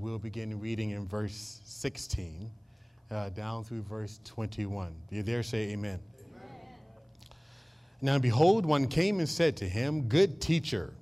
we'll begin reading in verse 16 uh, down through verse 21. Do you dare say amen? amen? Now, behold, one came and said to him, Good teacher,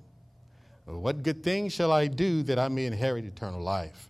what good thing shall I do that I may inherit eternal life?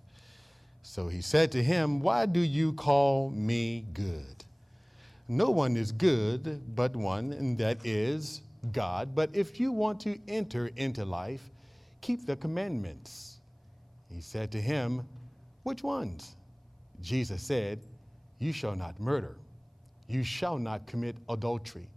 So he said to him, Why do you call me good? No one is good but one, and that is God. But if you want to enter into life, keep the commandments. He said to him, Which ones? Jesus said, You shall not murder. You shall not commit adultery.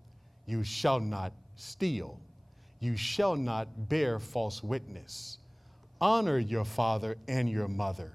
You shall not steal. You shall not bear false witness. Honor your father and your mother,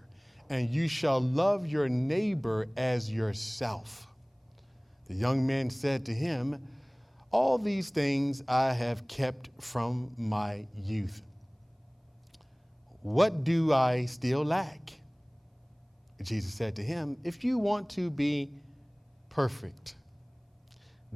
and you shall love your neighbor as yourself. The young man said to him, All these things I have kept from my youth. What do I still lack? Jesus said to him, If you want to be perfect,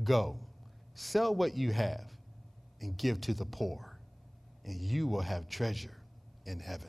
go, sell what you have, and give to the poor, and you will have treasure in heaven.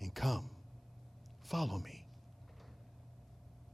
And come, follow me.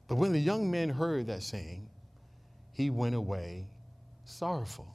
But when the young man heard that saying, he went away sorrowful,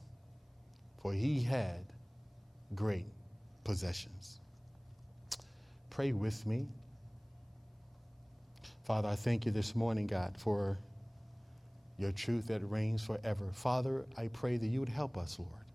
for he had great possessions. Pray with me. Father, I thank you this morning, God, for your truth that reigns forever. Father, I pray that you would help us, Lord.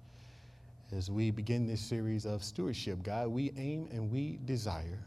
As we begin this series of stewardship, God, we aim and we desire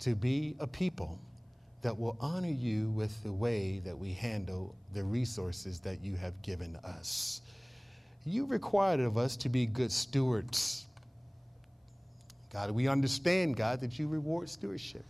to be a people that will honor you with the way that we handle the resources that you have given us. You required of us to be good stewards. God, we understand, God, that you reward stewardship.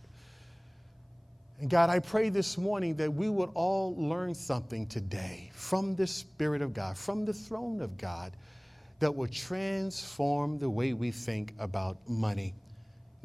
And God, I pray this morning that we would all learn something today from the Spirit of God, from the throne of God, that will transform the way we think about money.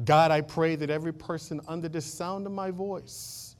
God, I pray that every person under the sound of my voice,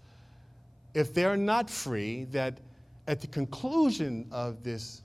if they're not free, that at the conclusion of this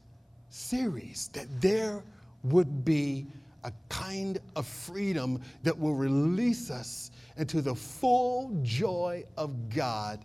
series, that there would be a kind of freedom that will release us into the full joy of God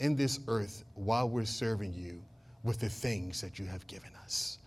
in this earth while we're serving you with the things that you have given us.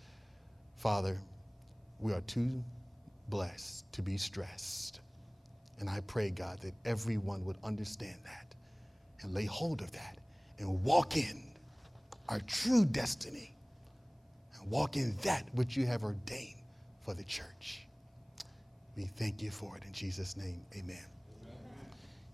Father, we are too blessed to be stressed. And I pray, God, that everyone would understand that and lay hold of that and walk in our true destiny and walk in that which you have ordained for the church. We thank you for it in Jesus' name. Amen. amen.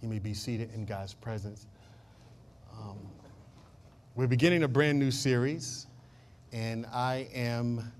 You may be seated in God's presence. Um, we're beginning a brand new series, and I am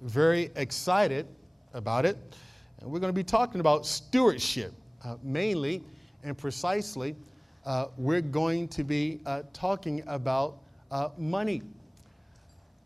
very excited about it. And we're going to be talking about stewardship uh, mainly and precisely. Uh, we're going to be uh, talking about uh, money.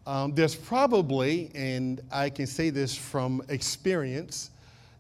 Um, there's probably, and I can say this from experience,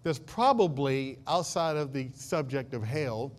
there's probably outside of the subject of hell,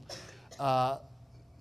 uh,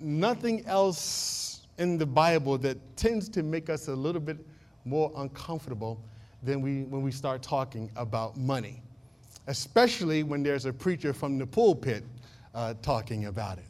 nothing else in the Bible that tends to make us a little bit more uncomfortable than we, when we start talking about money, especially when there's a preacher from the pulpit uh, talking about it.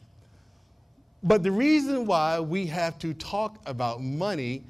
But the reason why we have to talk about money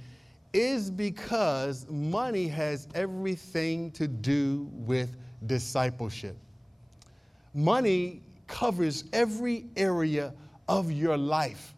is because money has everything to do with discipleship. Money covers every area of your life.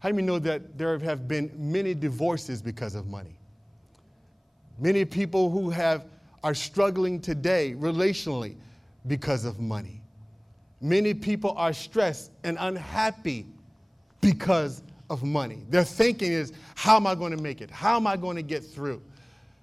How you know that there have been many divorces because of money? Many people who have are struggling today relationally because of money. Many people are stressed and unhappy because of money. Their thinking is, how am I going to make it? How am I going to get through?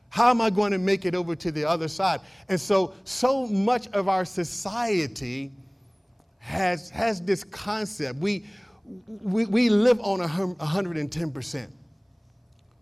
How am I going to make it over to the other side? And so, so much of our society has, has this concept. We, we, we live on 110%,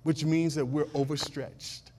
which means that we're overstretched.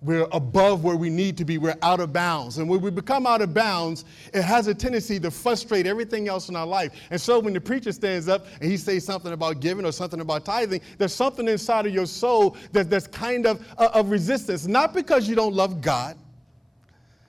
We're above where we need to be. We're out of bounds. And when we become out of bounds, it has a tendency to frustrate everything else in our life. And so when the preacher stands up and he says something about giving or something about tithing, there's something inside of your soul that, that's kind of uh, of resistance. Not because you don't love God,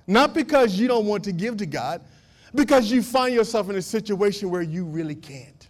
not because you don't want to give to God, because you find yourself in a situation where you really can't.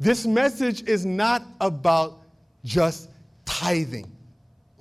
This message is not about just tithing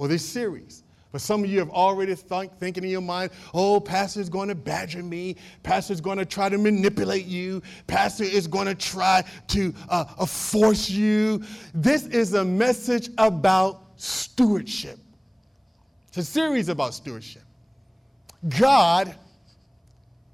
or this series. But some of you have already think, thinking in your mind, oh, pastor's going to badger me. Pastor's going to try to manipulate you. Pastor is going to try to uh, uh, force you. This is a message about stewardship. It's a series about stewardship. God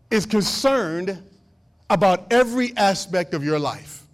is concerned about every aspect of your life,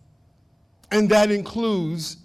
and that includes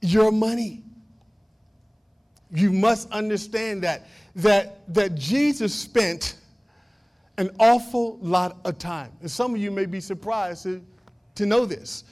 your money. You must understand that, that, that Jesus spent an awful lot of time. And some of you may be surprised to, to know this.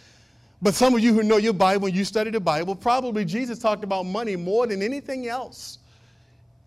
But some of you who know your Bible, when you study the Bible, probably Jesus talked about money more than anything else,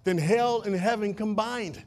than hell and heaven combined.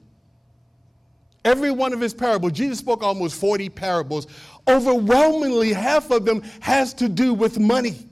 Every one of his parables, Jesus spoke almost 40 parables. Overwhelmingly, half of them has to do with money,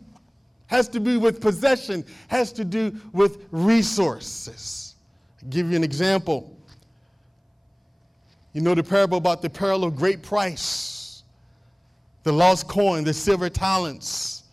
has to do with possession, has to do with resources. I'll give you an example. You know the parable about the pearl of great price, the lost coin, the silver talents.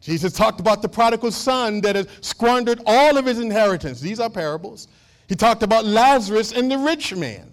Jesus talked about the prodigal son that has squandered all of his inheritance. These are parables. He talked about Lazarus and the rich man.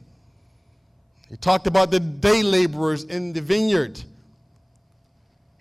He talked about the day laborers in the vineyard.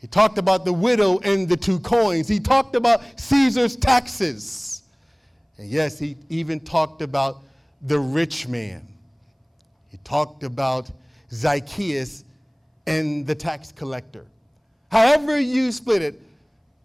He talked about the widow and the two coins. He talked about Caesar's taxes. And yes, he even talked about the rich man. He talked about Zacchaeus and the tax collector. However, you split it,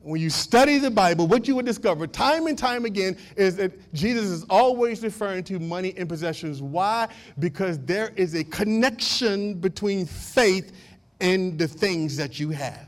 when you study the Bible, what you will discover time and time again is that Jesus is always referring to money and possessions. Why? Because there is a connection between faith and the things that you have.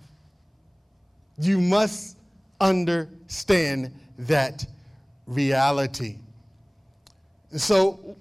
You must understand that reality. So,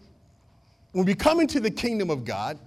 when we come into the kingdom of God,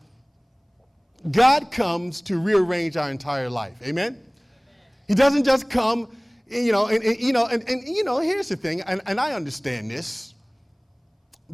God comes to rearrange our entire life. Amen? He doesn't just come you know, and, and, you know, and, and you know, here's the thing, and, and I understand this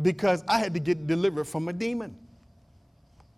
because I had to get delivered from a demon.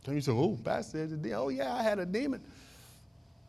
So you say, oh, Pastor, oh yeah, I had a demon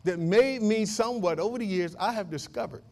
that made me somewhat over the years. I have discovered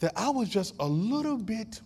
that I was just a little bit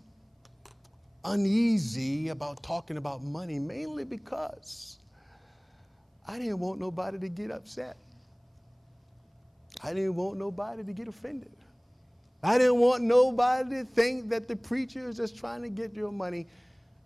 uneasy about talking about money, mainly because I didn't want nobody to get upset. I didn't want nobody to get offended. I didn't want nobody to think that the preacher is just trying to get your money.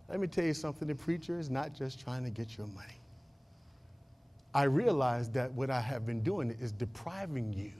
Let me tell you something the preacher is not just trying to get your money. I realized that what I have been doing is depriving you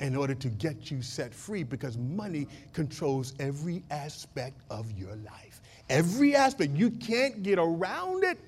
in order to get you set free because money controls every aspect of your life. Every aspect. You can't get around it.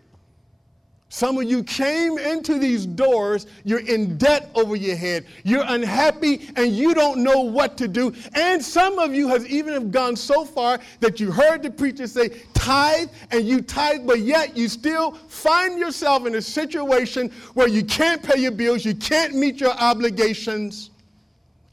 Some of you came into these doors, you're in debt over your head, you're unhappy, and you don't know what to do. And some of you have even have gone so far that you heard the preacher say, tithe, and you tithe, but yet you still find yourself in a situation where you can't pay your bills, you can't meet your obligations,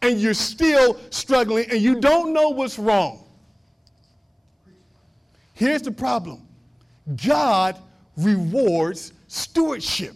and you're still struggling, and you don't know what's wrong. Here's the problem God rewards stewardship.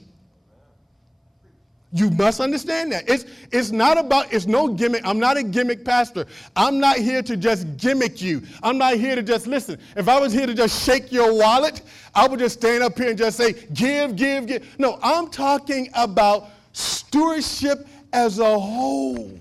You must understand that. It's, it's not about, it's no gimmick. I'm not a gimmick pastor. I'm not here to just gimmick you. I'm not here to just listen. If I was here to just shake your wallet, I would just stand up here and just say, give, give, give. No, I'm talking about stewardship as a whole.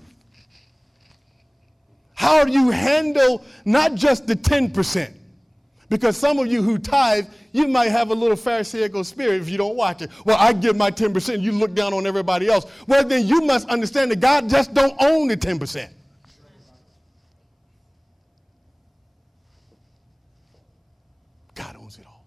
How do you handle not just the 10%? Because some of you who tithe, you might have a little Pharisaical spirit if you don't watch it. Well, I give my 10%, you look down on everybody else. Well, then you must understand that God just don't own the 10%. God owns it all.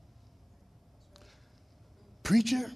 Preacher,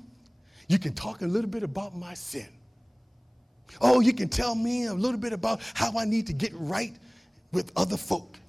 you can talk a little bit about my sin. Oh, you can tell me a little bit about how I need to get right with other folk.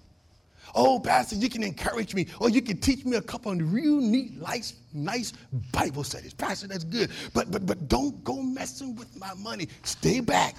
Oh, Pastor, you can encourage me. Or you can teach me a couple of real neat, nice, nice Bible studies. Pastor, that's good. But but but don't go messing with my money. Stay back.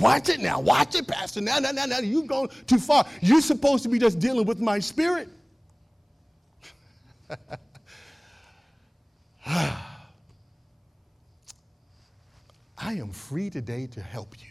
Watch it now. Watch it, Pastor. Now, now, now, now. You've gone too far. You're supposed to be just dealing with my spirit. I am free today to help you.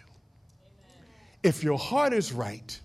Amen. If your heart is right,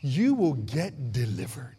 you will get delivered.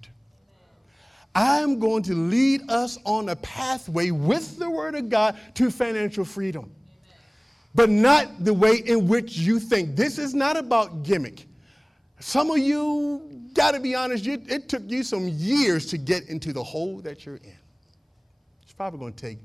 I'm going to lead us on a pathway with the Word of God to financial freedom. But not the way in which you think. This is not about gimmick. Some of you, got to be honest, you, it took you some years to get into the hole that you're in. It's probably going to take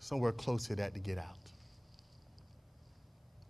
somewhere close to that to get out.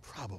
Probably.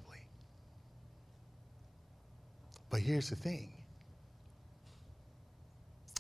But here's the thing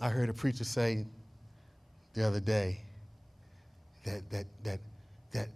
I heard a preacher say the other day that, that, that, that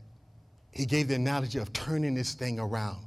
he gave the analogy of turning this thing around.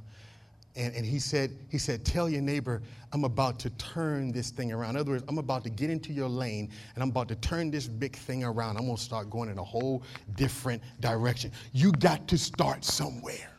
And, and he, said, he said, Tell your neighbor, I'm about to turn this thing around. In other words, I'm about to get into your lane and I'm about to turn this big thing around. I'm going to start going in a whole different direction. You got to start somewhere.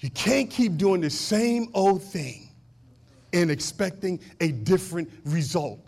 You can't keep doing the same old thing and expecting a different result.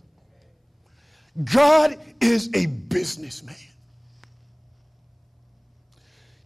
God is a businessman.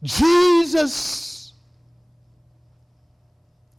Jesus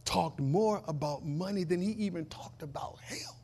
talked more about money than he even talked about hell.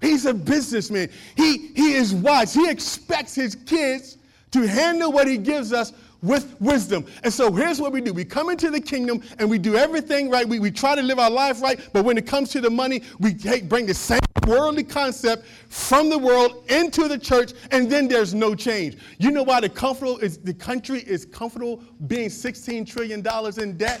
He's a businessman. He, he is wise. He expects his kids to handle what he gives us with wisdom. And so here's what we do we come into the kingdom and we do everything right. We, we try to live our life right, but when it comes to the money, we take, bring the same worldly concept from the world into the church, and then there's no change. You know why the comfortable is the country is comfortable being $16 trillion in debt?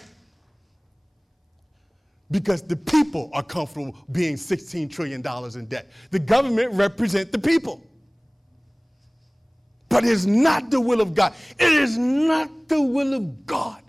Because the people are comfortable being $16 trillion in debt. The government represent the people. But it's not the will of God. It is not the will of God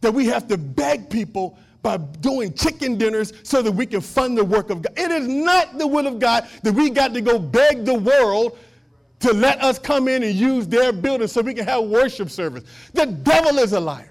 that we have to beg people by doing chicken dinners so that we can fund the work of God. It is not the will of God that we got to go beg the world to let us come in and use their building so we can have worship service. The devil is a liar.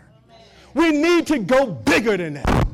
We need to go bigger than that.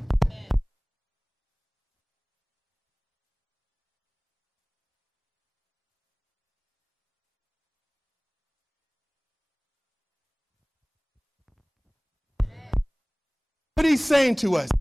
What he's saying to us.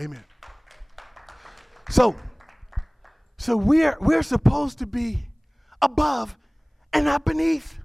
Amen. So, so we're we're supposed to be above and not beneath.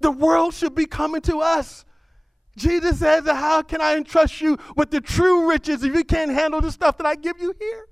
The world should be coming to us. Jesus says, How can I entrust you with the true riches if you can't handle the stuff that I give you here?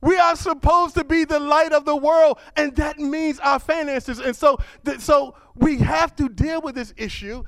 We are supposed to be the light of the world, and that means our finances. And so, th- so we have to deal with this issue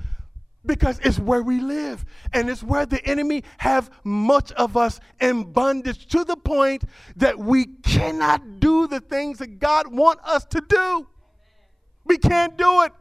because it's where we live and it's where the enemy have much of us in bondage to the point that we cannot do the things that god want us to do we can't do it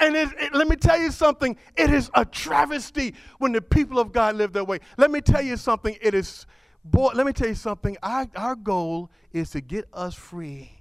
and it, it, let me tell you something it is a travesty when the people of God live that way. Let me tell you something. It is, boy, let me tell you something. Our, our goal is to get us free.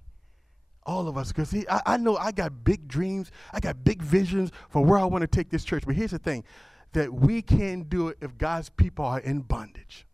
All of us, because I, I know I got big dreams, I got big visions for where I want to take this church. But here's the thing that we can't do it if God's people are in bondage.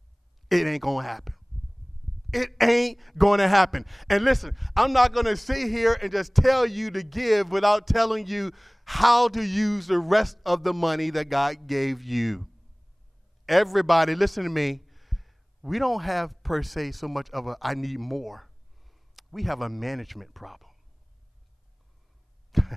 It ain't going to happen. It ain't going to happen. And listen, I'm not going to sit here and just tell you to give without telling you how to use the rest of the money that God gave you. Everybody, listen to me. We don't have, per se, so much of a I need more. We have a management problem.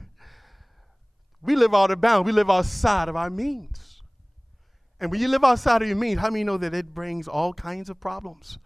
we live out of bounds, we live outside of our means. And when you live outside of your means, how many know that it brings all kinds of problems?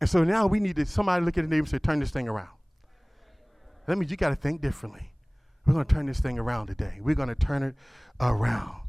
And so now we need to somebody look at the neighbor and say, turn this thing around. That means you got to think differently. We're going to turn this thing around today. We're going to turn it around.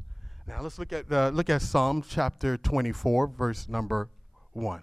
Now let's look at uh, look at Psalm chapter 24, verse number one.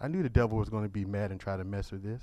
I knew the devil was going to be mad and try to mess with this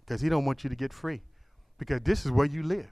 because he don't want you to get free because this is where you live.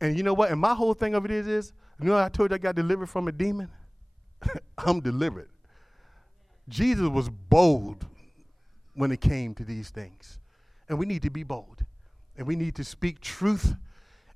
And you know what? And my whole thing of it is, is you know, I told you I got delivered from a demon. I'm delivered. Jesus was bold when it came to these things. And we need to be bold. And we need to speak truth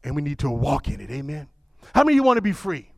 and we need to walk in it. Amen. How many of you want to be free?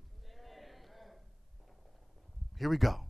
Here we go.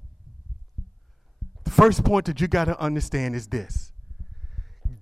The first point that you got to understand is this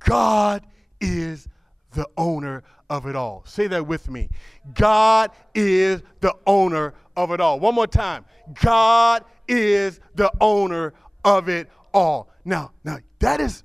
God is the owner of it all. Say that with me. God is the owner of it all. One more time. God is the owner of it all. Now, now that is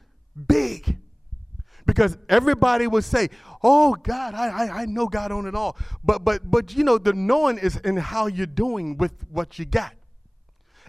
big. Because everybody would say, "Oh God, I, I, I know God owns it all," but but but you know the knowing is in how you're doing with what you got.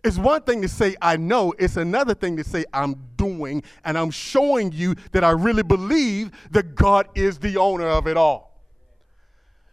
It's one thing to say, I know. It's another thing to say, I'm doing, and I'm showing you that I really believe that God is the owner of it all.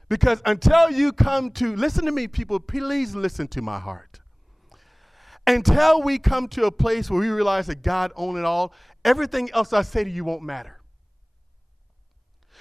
Because until you come to, listen to me, people, please listen to my heart. Until we come to a place where we realize that God owns it all, everything else I say to you won't matter.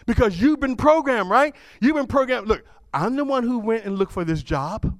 Because you've been programmed, right? You've been programmed. Look, I'm the one who went and looked for this job.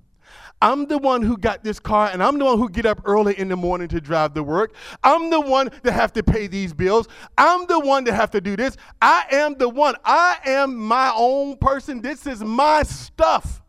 I'm the one who got this car and I'm the one who get up early in the morning to drive to work. I'm the one that have to pay these bills. I'm the one that have to do this. I am the one. I am my own person. This is my stuff.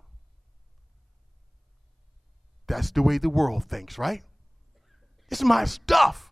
That's the way the world thinks, right? It's my stuff.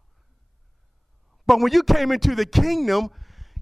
But when you came into the kingdom,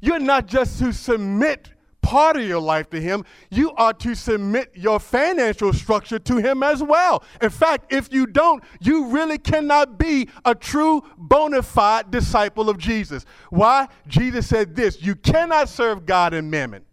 you're not just to submit part of your life to Him, you are to submit your financial structure to Him as well. In fact, if you don't, you really cannot be a true bona fide disciple of Jesus. Why? Jesus said this you cannot serve God and mammon.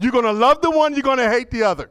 You're going to love the one, you're going to hate the other.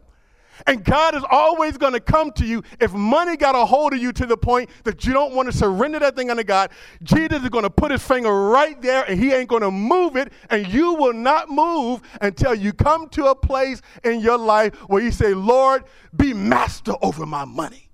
And God is always going to come to you if money got a hold of you to the point that you don't want to surrender that thing unto God. Jesus is going to put his finger right there and he ain't going to move it. And you will not move until you come to a place in your life where you say, Lord, be master over my money,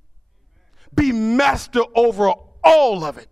be master over all of it.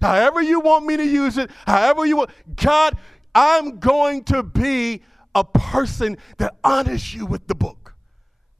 However you want me to use it, however you want, God, I'm going to be a person that honors you with the book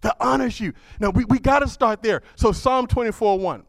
that honors you. Now, we, we got to start there. So, Psalm 24 1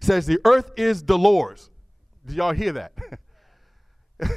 says, The earth is the Lord's. Did y'all hear that?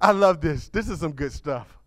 I love this. This is some good stuff.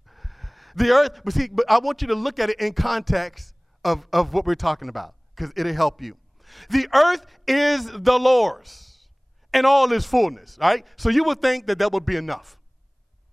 The earth, but see, but I want you to look at it in context of, of what we're talking about because it'll help you. The earth is the Lord's and all its fullness, right? So you would think that that would be enough.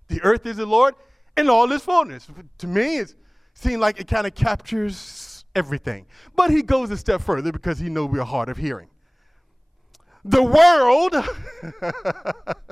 The earth is the Lord and all its fullness. To me, it's seem like it kind of captures everything. But he goes a step further because he knows we're hard of hearing. The world,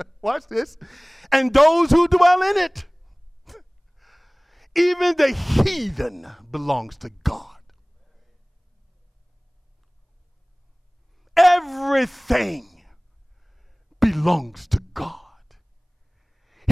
watch this, and those who dwell in it, even the heathen belongs to God. Everything belongs to God.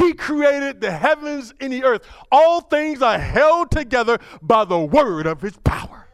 He created the heavens and the earth. All things are held together by the word of his power.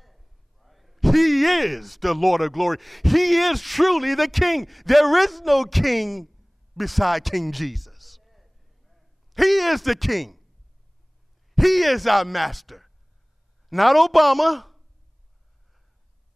He is the Lord of glory. He is truly the king. There is no king beside King Jesus. He is the king. He is our master. Not Obama,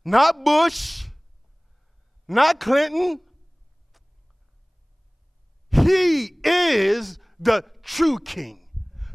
not Bush, not Clinton. He is the true king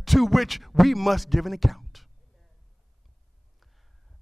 to which we must give an account.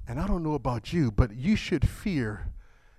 And I don't know about you, but you should fear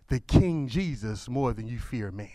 the King Jesus more than you fear man.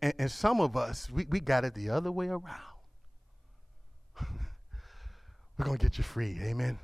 And, and, some of us, we, we got it the other way around. We're going to get you free. Amen.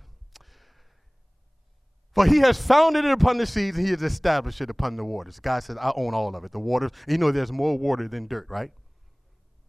For he has founded it upon the seas and he has established it upon the waters. God says, I own all of it. The waters, you know, there's more water than dirt, right?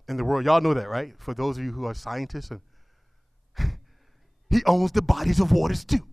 In the world. Y'all know that, right? For those of you who are scientists, and he owns the bodies of waters too.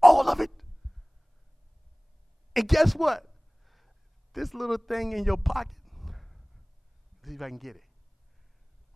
All of it. And guess what? This little thing in your pocket, see if I can get it.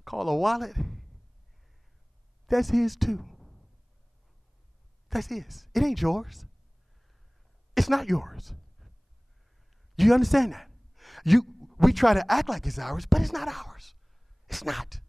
Call a wallet. That's his too. That's his. It ain't yours. It's not yours. You understand that? You, we try to act like it's ours, but it's not ours. It's not.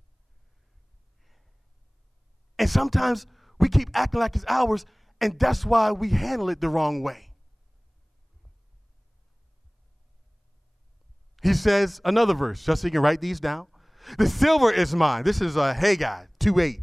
And sometimes we keep acting like it's ours, and that's why we handle it the wrong way. He says another verse, just so you can write these down. The silver is mine. This is uh, Haggai 2 8.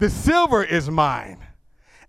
The silver is mine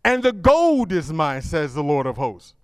and the gold is mine, says the Lord of hosts.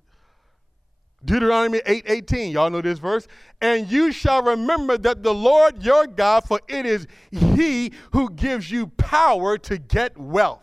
Deuteronomy 8 18. Y'all know this verse. And you shall remember that the Lord your God, for it is he who gives you power to get wealth.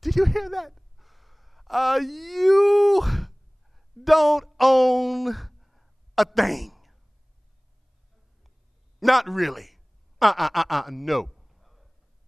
Did you hear that? Uh, you don't own a thing. Not really. Uh uh uh uh. No.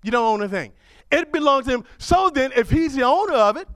You don't own a thing. It belongs to him. So then, if he's the owner of it,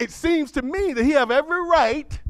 it seems to me that he have every right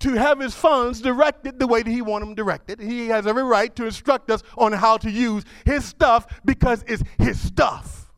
to have his funds directed the way that he want them directed. He has every right to instruct us on how to use his stuff because it's his stuff.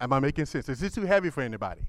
Am I making sense? Is this too heavy for anybody?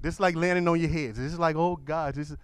This is like landing on your heads. This is like, oh God, this is.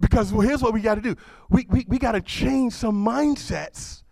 Because well, here's what we got to do we, we, we got to change some mindsets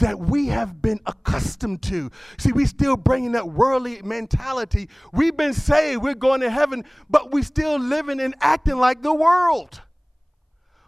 that we have been accustomed to. See, we still bringing that worldly mentality. We've been saved, we're going to heaven, but we still living and acting like the world.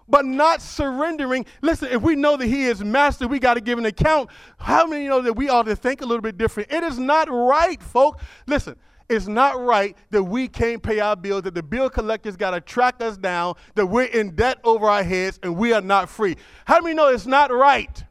But not surrendering. Listen, if we know that He is Master, we got to give an account. How many know that we ought to think a little bit different? It is not right, folks. Listen, it's not right that we can't pay our bills, that the bill collectors got to track us down, that we're in debt over our heads, and we are not free. How many know it's not right?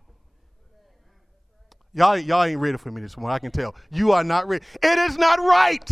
Y'all, y'all ain't ready for me this morning. I can tell. You are not ready. It is not right.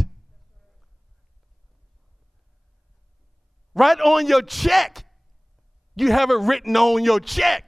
Right on your check. You have it written on your check.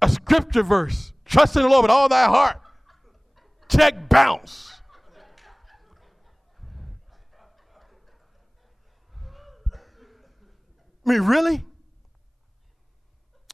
A scripture verse. Trust in the Lord with all thy heart. Check bounce. I mean, really?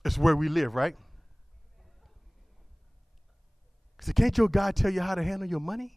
It's where we live, right? Because can't your God tell you how to handle your money?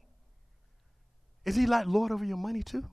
Is he like Lord over your money too?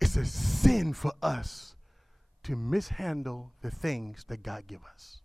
It's a sin for us to mishandle the things that God give us.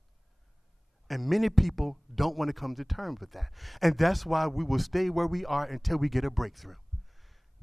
And many people don't want to come to terms with that. And that's why we will stay where we are until we get a breakthrough.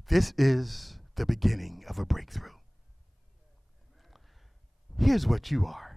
This is the beginning of a breakthrough. Here's what you are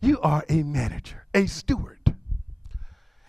you are a manager, a steward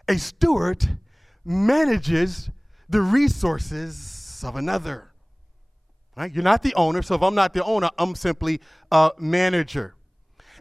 a steward manages the resources of another. Right? You're not the owner, so if I'm not the owner, I'm simply a manager.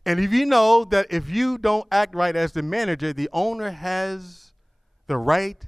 And if you know that if you don't act right as the manager, the owner has the right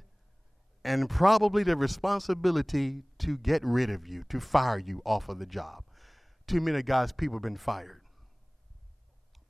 and probably the responsibility to get rid of you, to fire you off of the job. Too many of God's people have been fired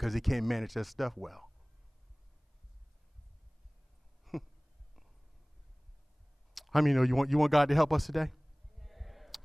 because he can't manage that stuff well. How many know you want, you want God to help us today?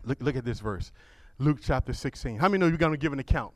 Look, look at this verse Luke chapter 16. How many know you're going to give an account?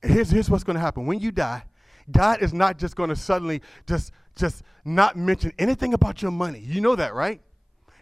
Here's, here's what's going to happen. When you die, God is not just going to suddenly just, just not mention anything about your money. You know that, right?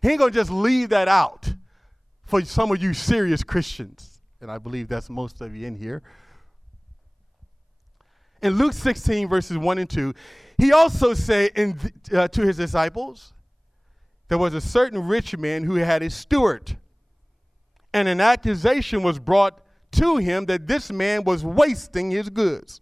He ain't going to just leave that out for some of you serious Christians. And I believe that's most of you in here. In Luke 16, verses 1 and 2, he also said in, uh, to his disciples, there was a certain rich man who had a steward, and an accusation was brought to him that this man was wasting his goods.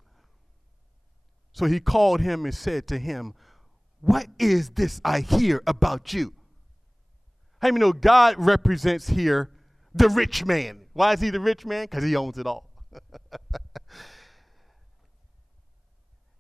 So he called him and said to him, What is this I hear about you? How many know God represents here the rich man? Why is he the rich man? Because he owns it all.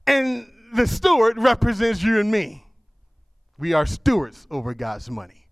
and the steward represents you and me. We are stewards over God's money.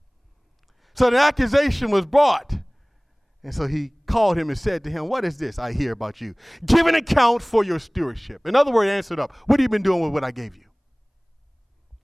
So the accusation was brought. And so he called him and said to him, What is this I hear about you? Give an account for your stewardship. In other words, answered up. What have you been doing with what I gave you?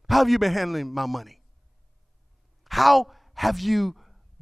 How have you been handling my money? How have you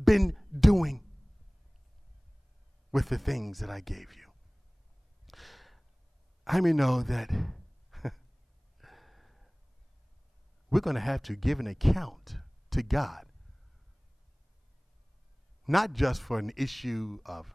been doing with the things that I gave you? I may know that we're going to have to give an account to God. Not just for an issue of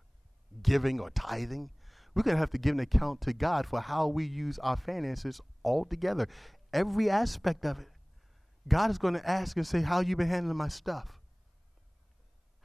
giving or tithing. We're going to have to give an account to God for how we use our finances altogether, every aspect of it. God is going to ask and say, How you been handling my stuff?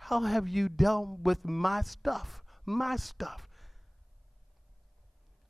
how have you dealt with my stuff? My stuff.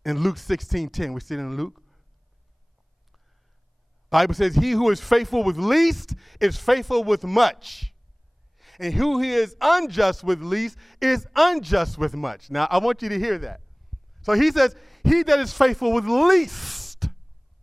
In Luke 16 10, we see it in Luke. Bible says, He who is faithful with least is faithful with much. And who he is unjust with least is unjust with much. Now, I want you to hear that. So he says, He that is faithful with least.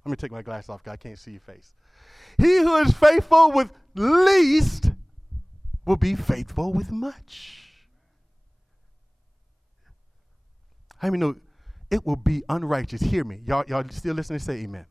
Let me take my glass off, I can't see your face. He who is faithful with least will be faithful with much. How many know it will be unrighteous? Hear me. Y'all, y'all still listening? Say amen.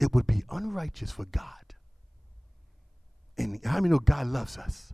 It would be unrighteous for God. And how many know God loves us?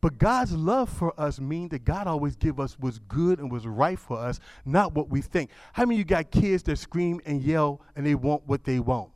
But God's love for us means that God always give us what's good and what's right for us, not what we think. How many of you got kids that scream and yell and they want what they want?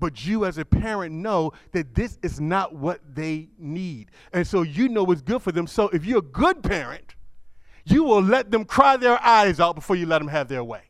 But you, as a parent, know that this is not what they need. And so you know what's good for them. So if you're a good parent, you will let them cry their eyes out before you let them have their way.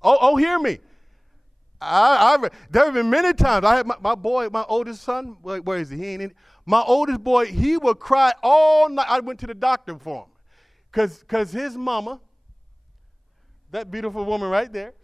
Oh, oh hear me. I, I, there have been many times. I had my, my boy, my oldest son. Where, where is he? He ain't in. My oldest boy, he would cry all night. I went to the doctor for him, cause, cause his mama, that beautiful woman right there,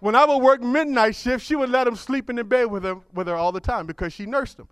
when I would work midnight shift, she would let him sleep in the bed with him with her all the time because she nursed him.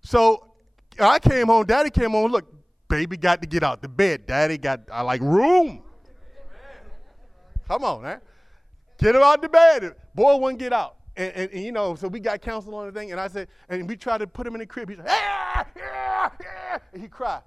So I came home, daddy came home, look, baby got to get out the bed. Daddy got I like room. Come on, man. Get him out the bed. Boy wouldn't get out. And, and, and, you know, so we got counsel on the thing, and I said, and we tried to put him in the crib. He said, ah, ah, ah, and he cried.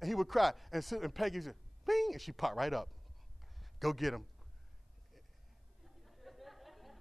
And he would cry. And, so, and Peggy said, bing, and she popped right up. Go get him.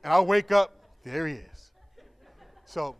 And I wake up, there he is. So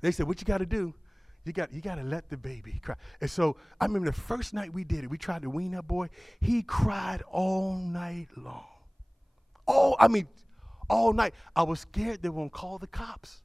they said, What you got to do? You got, you got to let the baby cry. And so I remember the first night we did it, we tried to wean that boy. He cried all night long. Oh, I mean, all night. I was scared they won't call the cops.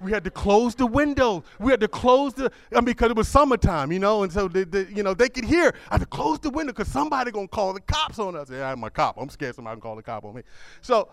We had to close the windows. We had to close the, I mean, because it was summertime, you know, and so, the, the, you know, they could hear. I had to close the window because somebody going to call the cops on us. Yeah, I'm a cop. I'm scared somebody can call the cop on me. So,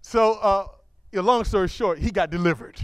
so, uh, long story short, he got delivered.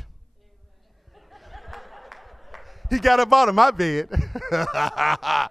he got up out of my bed.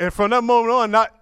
and from that moment on, not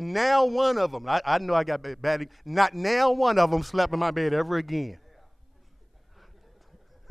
now one of them, I, I know I got bad, not now one of them slept in my bed ever again.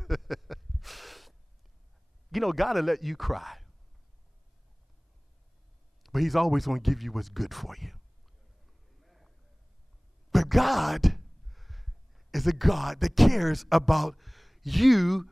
you know, God will let you cry. But He's always going to give you what's good for you. But God is a God that cares about you,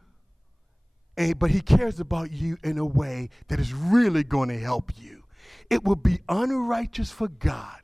and, but He cares about you in a way that is really going to help you. It would be unrighteous for God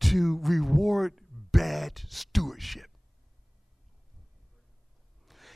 to reward bad stewardship.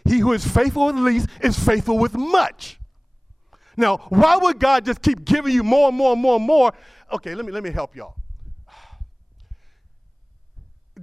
He who is faithful with least is faithful with much. Now, why would God just keep giving you more and more and more and more? Okay, let me let me help y'all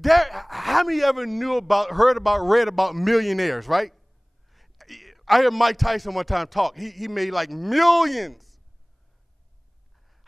there, how many ever knew about, heard about, read about millionaires, right? I heard Mike Tyson one time talk. He, he made like millions.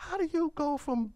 How do you go from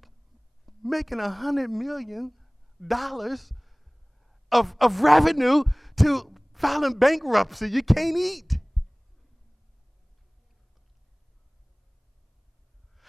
making a hundred million dollars of, of revenue to filing bankruptcy? You can't eat.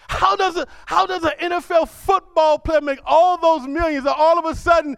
How does a how does an NFL football player make all those millions and all of a sudden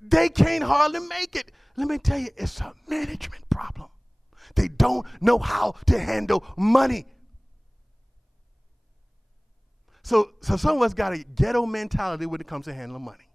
they can't hardly make it. Let me tell you, it's a management problem. They don't know how to handle money. So, so some of us got a ghetto mentality when it comes to handling money.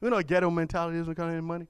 You know what ghetto mentality is when it comes to money?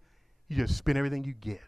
You just spend everything you get.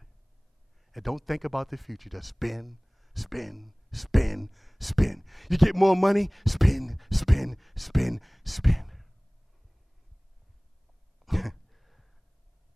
And don't think about the future. Just spend, spend, spend, spend. You get more money, spend, spend, spend, spend.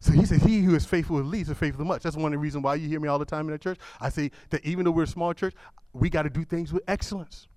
So he says, He who is faithful with least is faithful with much. That's one of the reasons why you hear me all the time in the church. I say that even though we're a small church, we got to do things with excellence.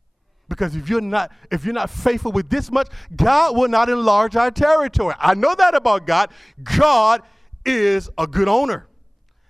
Because if you're not if you're not faithful with this much, God will not enlarge our territory. I know that about God. God is a good owner.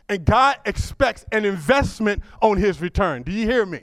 And God expects an investment on his return. Do you hear me?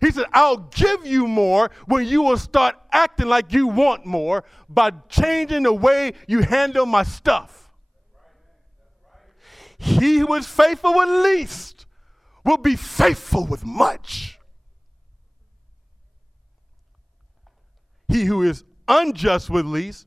He said, I'll give you more when you will start acting like you want more by changing the way you handle my stuff. He who is faithful with least will be faithful with much. He who is unjust with least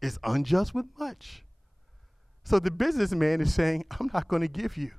is unjust with much. So the businessman is saying, I'm not going to give you.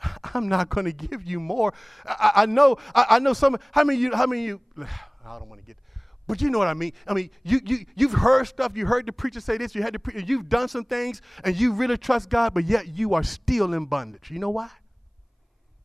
I'm not going to give you more. I, I know, I, I, know some, how many you, how many you, I don't want to get, but you know what I mean. I mean, you, you, you've heard stuff, you heard the preacher say this, you had the pre- you've done some things, and you really trust God, but yet you are still in bondage. You know why?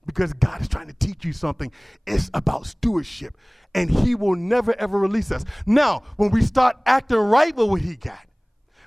Because God is trying to teach you something. It's about stewardship, and He will never ever release us. Now, when we start acting right with what He got,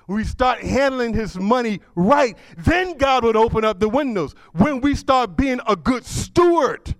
when we start handling his money right, then God would open up the windows. When we start being a good steward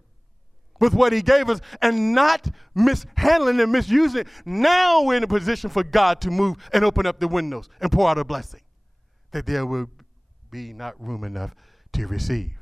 with what he gave us and not mishandling and misusing it, now we're in a position for God to move and open up the windows and pour out a blessing that there will be not room enough to receive.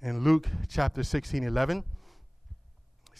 In Luke chapter 16, 11, it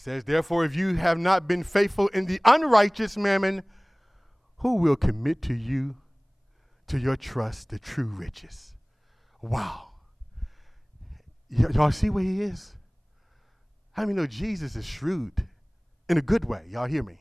says, Therefore, if you have not been faithful in the unrighteous mammon, who will commit to you, to your trust, the true riches? Wow. Y- y'all see where he is? How many know Jesus is shrewd in a good way? Y'all hear me?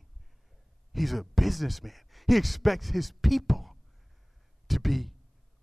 He's a businessman. He expects his people to be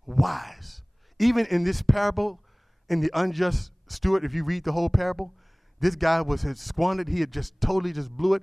wise. Even in this parable, in the unjust steward, if you read the whole parable, this guy was had squandered. He had just totally just blew it.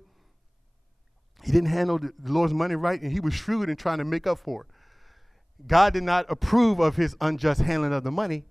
He didn't handle the, Lord's money right, and he was shrewd in trying to make up for it. God did not approve of his unjust handling of the money,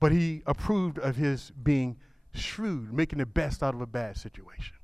but he approved of his being shrewd, making the best out of a bad situation,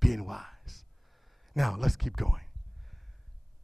being wise. Now, let's keep going.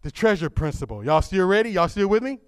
The treasure principle. Y'all still ready? Y'all still with me?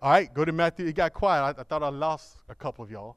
All right, go to Matthew. It got quiet. I, I thought I lost a couple of y'all.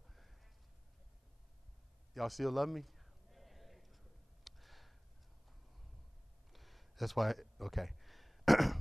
Y'all still love me? That's why, okay.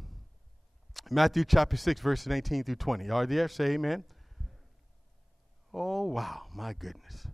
Matthew chapter 6, verses 18 through 20. Are there? Say amen. Oh, wow, my goodness.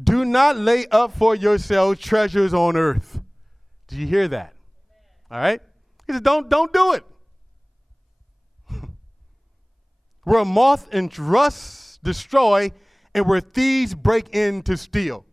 Do not lay up for yourselves treasures on earth. Do you hear that? All right? He said, don't, don't do it. where moth and rust destroy, and where thieves break in to steal.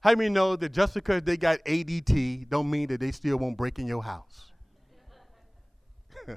How many know that just because they got ADT don't mean that they still won't break in your house?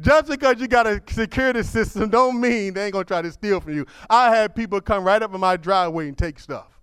just because you got a security system don't mean they ain't gonna try to steal from you. I had people come right up in my driveway and take stuff.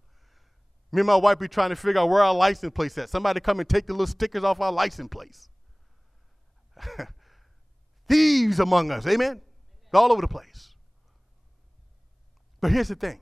Me and my wife be trying to figure out where our license plate at. Somebody come and take the little stickers off our license plates. Thieves among us, amen? All over the place. But here's the thing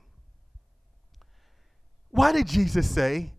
why did Jesus say,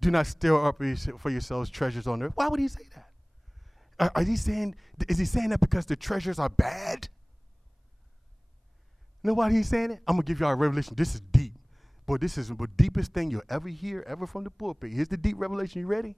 do not store up for yourselves treasures on earth? Why would he say that? Are, he saying, is he saying that because the treasures are bad? You know why he's saying it? I'm going to give y'all a revelation. This is deep. Boy, this is the deepest thing you'll ever hear, ever from the pulpit. Here's the deep revelation. You ready?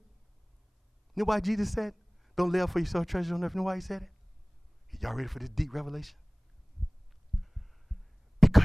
You know why Jesus said, don't lay up for yourself treasures on earth? You know why he said it? Y'all ready for this deep revelation?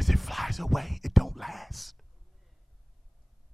Because it flies away. It don't last.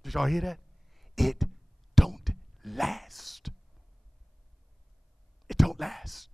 Did y'all hear that? It don't last. It don't last.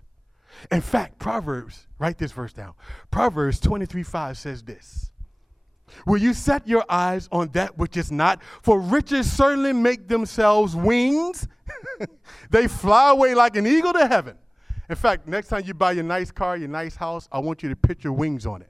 In fact, Proverbs, write this verse down. Proverbs 23 5 says this Will you set your eyes on that which is not? For riches certainly make themselves wings. they fly away like an eagle to heaven. In fact, next time you buy your nice car, your nice house, I want you to put your wings on it.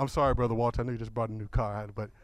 I'm sorry, Brother Walter. I know you just brought a new car, but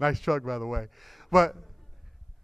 Nice truck, by the way. But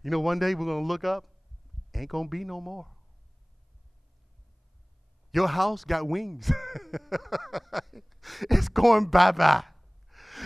you know, one day we're going to look up, ain't going to be no more. Your house got wings. it's going bye bye.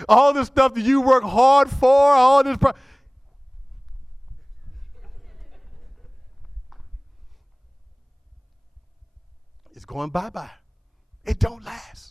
All the stuff that you work hard for, all this. Pro- it's going bye bye. It don't last.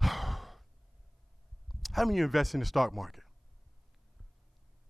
How many you invest in the stock market?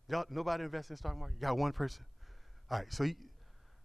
Y'all, nobody invests in stock market? You got one person? All right, so,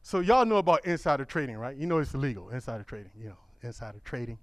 so y'all know about insider trading, right? You know it's illegal, insider trading, you know, insider trading.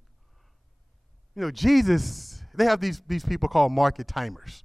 You know, Jesus, they have these, these people called market timers.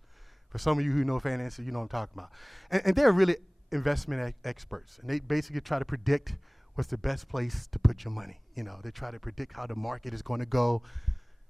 For some of you who know finance, you know what I'm talking about. And, and they're really investment experts. And they basically try to predict what's the best place to put your money. You know, they try to predict how the market is going to go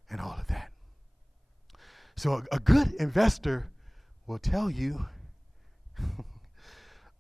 and all of that. So a, a good investor will tell you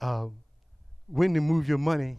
uh, when to move your money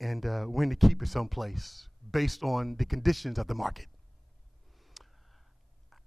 and uh, when to keep it someplace based on the conditions of the market.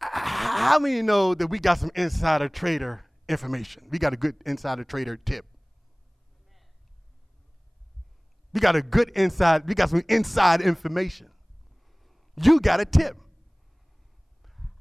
How many know that we got some insider trader information? We got a good insider trader tip. We got a good inside, we got some inside information. You got a tip.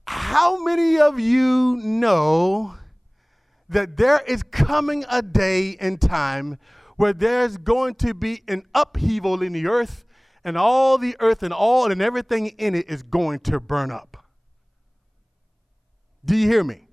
How many of you know that there is coming a day and time where there's going to be an upheaval in the earth and all the earth and all and everything in it is going to burn up? Do you hear me?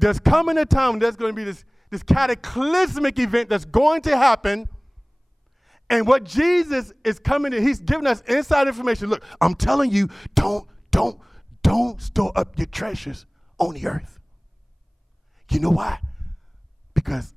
There's coming a time there's going to be this, this cataclysmic event that's going to happen and what Jesus is coming to, he's giving us inside information. Look, I'm telling you, don't, don't, don't store up your treasures on the earth. You know why? Because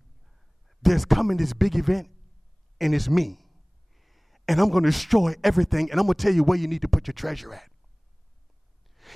there's coming this big event, and it's me. And I'm going to destroy everything, and I'm going to tell you where you need to put your treasure at.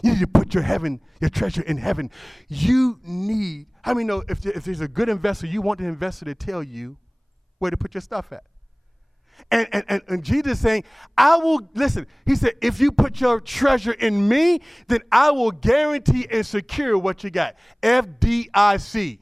You need to put your heaven, your treasure in heaven. You need, how many know if, if there's a good investor, you want the investor to tell you where to put your stuff at? And, and, and, and Jesus saying, I will, listen, he said, if you put your treasure in me, then I will guarantee and secure what you got. FDIC.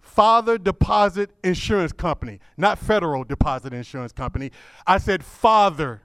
Father Deposit Insurance Company, not Federal Deposit Insurance Company. I said Father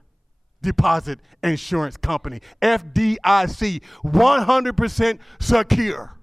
Deposit Insurance Company, FDIC, 100% secure.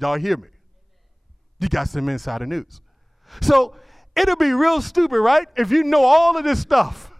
Y'all hear me? You got some insider news. So It'll be real stupid, right? If you know all of this stuff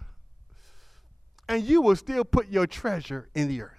and you will still put your treasure in the earth.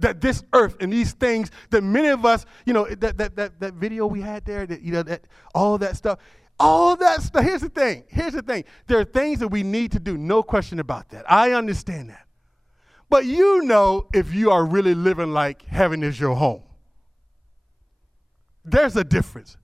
That this earth and these things that many of us, you know, that, that, that, that video we had there, that, you know, that, all that stuff, all that stuff. Here's the thing. Here's the thing. There are things that we need to do, no question about that. I understand that. But you know if you are really living like heaven is your home. There's a difference.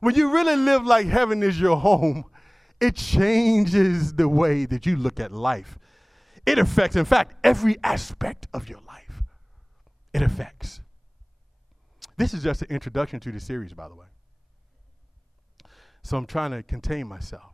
When you really live like heaven is your home, it changes the way that you look at life. It affects, in fact, every aspect of your life. It affects. This is just an introduction to the series, by the way. So I'm trying to contain myself.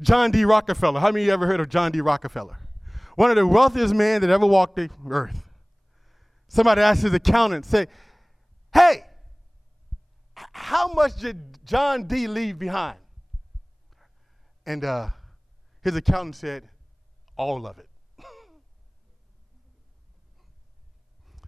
John D. Rockefeller. How many of you ever heard of John D. Rockefeller? One of the wealthiest men that ever walked the earth. Somebody asked his accountant, say, hey, how much did John D. leave behind? And uh, his accountant said, all of it.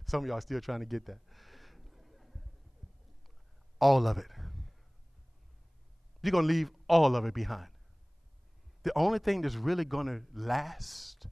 Some of y'all are still trying to get that. All of it. You're going to leave all of it behind. The only thing that's really going to last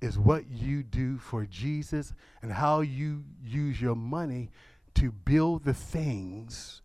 is what you do for Jesus and how you use your money to build the things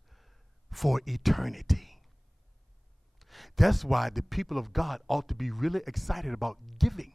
for eternity. That's why the people of God ought to be really excited about giving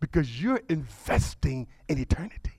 because you're investing in eternity.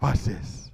Watch this.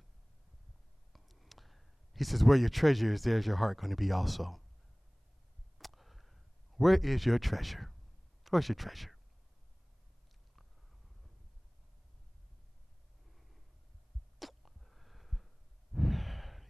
He says, Where your treasure is, there's your heart going to be also. Where is your treasure? Where's your treasure?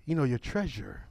You know, your treasure.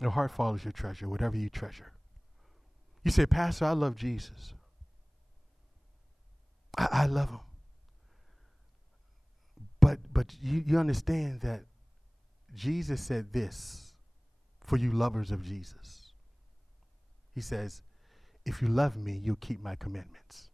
Your heart follows your treasure, whatever you treasure. You say, Pastor, I love Jesus. I, I love him. But but you, you understand that Jesus said this for you lovers of Jesus. He says, if you love me, you'll keep my commandments.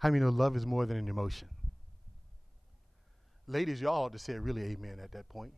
How many know love is more than an emotion? Ladies, y'all ought to say really amen at that point.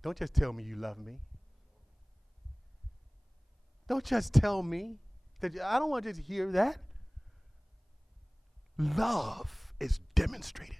Don't just tell me you love me. Don't just tell me that I don't want to just hear that. Love is demonstrated.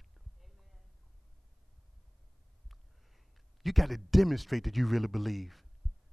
You got to demonstrate that you really believe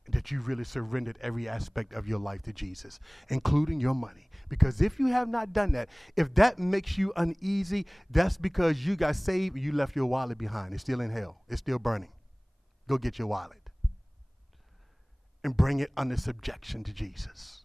that you really surrendered every aspect of your life to Jesus, including your money. Because if you have not done that, if that makes you uneasy, that's because you got saved and you left your wallet behind. It's still in hell, it's still burning. Go get your wallet and bring it under subjection to Jesus.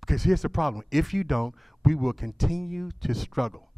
Because here's the problem if you don't, we will continue to struggle.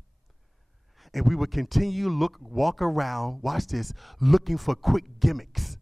And we will continue look walk around, watch this, looking for quick gimmicks,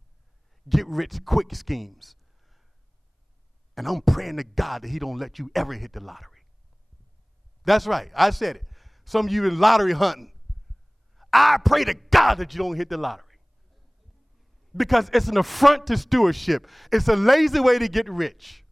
get rich quick schemes. And I'm praying to God that He don't let you ever hit the lottery. That's right. I said it. Some of you in lottery hunting. I pray to God that you don't hit the lottery. Because it's an affront to stewardship. It's a lazy way to get rich.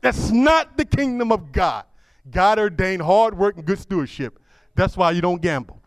That's not the kingdom of God. God ordained hard work and good stewardship. That's why you don't gamble.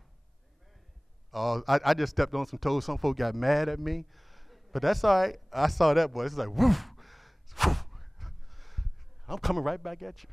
Uh, I, I, just stepped on some toes. Some folk got mad at me. But that's all right. I saw that boy. It's like, woof, woof. I'm coming right back at you.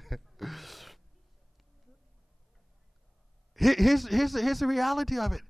here's, here's, here's the reality of it.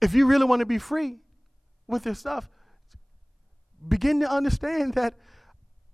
If you really want to be free with your stuff, begin to understand that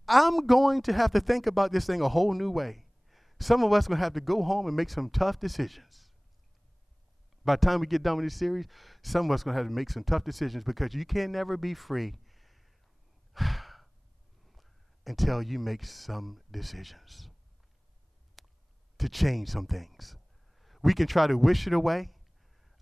I'm going to have to think about this thing a whole new way. Some of us are going to have to go home and make some tough decisions. By the time we get done with this series, some of us are going to have to make some tough decisions because you can never be free until you make some decisions to change some things. We can try to wish it away.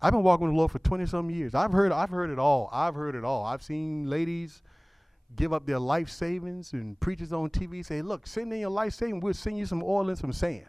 I've been walking with the Lord for 20 some years. I've heard, I've heard it all. I've heard it all. I've seen ladies give up their life savings and preachers on TV say, look, send in your life savings, we'll send you some oil and some sand.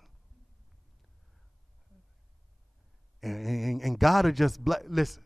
And, and, and God will just bless, listen,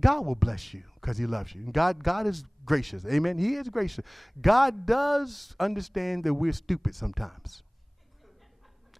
God will bless you because he loves you. And God, God is gracious. Amen. He is gracious. God does understand that we're stupid sometimes.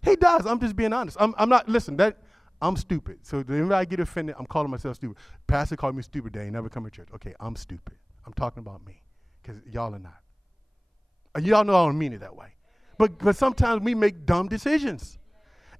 He does. I'm just being honest. I'm, I'm not, listen, that I'm stupid. So if I get offended, I'm calling myself stupid. Pastor called me stupid day, never come to church. Okay, I'm stupid. I'm talking about me because y'all are not. Uh, y'all know I don't mean it that way. But, but sometimes we make dumb decisions.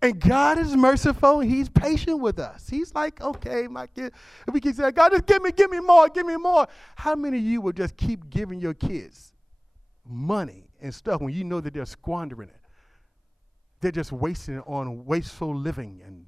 And God is merciful He's patient with us. He's like, okay, my kid. If we keep saying, God, just give me, give me more, give me more. How many of you will just keep giving your kids money and stuff when you know that they're squandering it? They're just wasting it on wasteful living and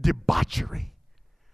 debauchery.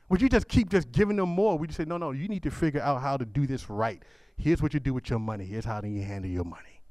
Would you just keep just giving them more? Would you say, no, no, you need to figure out how to do this right. Here's what you do with your money. Here's how you handle your money.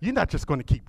You're not just going to keep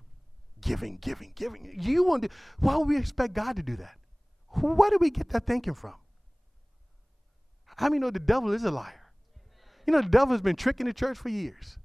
giving, giving, giving. You want to, why would we expect God to do that? Where do we get that thinking from? How many know the devil is a liar? You know, the devil has been tricking the church for years.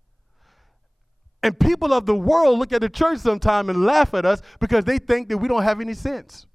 And people of the world look at the church sometime and laugh at us because they think that we don't have any sense.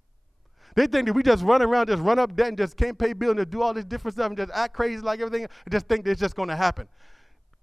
They think that we just run around, just run up debt and just can't pay bills and do all this different stuff and just act crazy like everything and just think that it's just going to happen.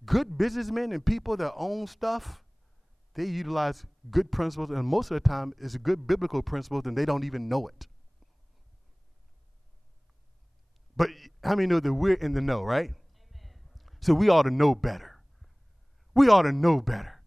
Good businessmen and people that own stuff, they utilize good principles, and most of the time it's good biblical principles, and they don't even know it. But how many know that we're in the know, right? Amen. So we ought to know better. We ought to know better.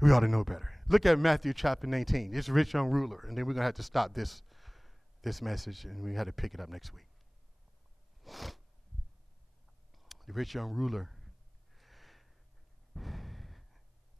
We ought to know better. Look at Matthew chapter 19. It's rich young ruler, and then we're gonna have to stop this this message, and we had to pick it up next week. The rich young ruler.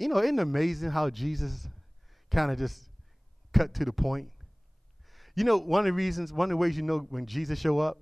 You know, isn't it amazing how Jesus kind of just cut to the point? You know, one of the reasons, one of the ways you know when Jesus show up,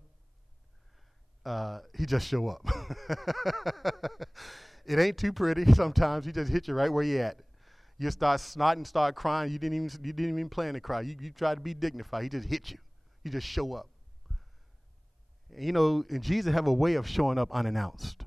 uh, he just show up. it ain't too pretty sometimes. He just hit you right where you at. You start snotting, start crying. You didn't even you didn't even plan to cry. You, you try to be dignified. He just hit you. He just show up. And, you know, and Jesus have a way of showing up unannounced.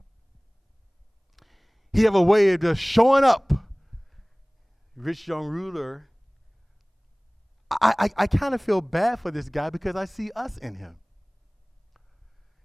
He have a way of just showing up. Rich young ruler. I, I, I kind of feel bad for this guy because I see us in him.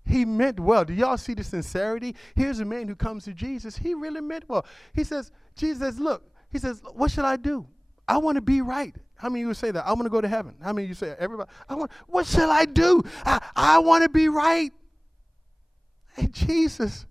He meant well. Do y'all see the sincerity? Here's a man who comes to Jesus. He really meant well. He says, Jesus, look, he says, what should I do? I want to be right. How many of you say that? I want to go to heaven. How many of you say everybody? I want, what shall I do? I, I want to be right. Hey, Jesus.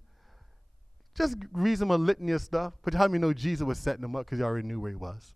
Just reads him a litany of stuff. But how many know Jesus was setting them up because he already knew where he was?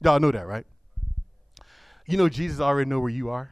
Y'all know that, right? You know Jesus already know where you are.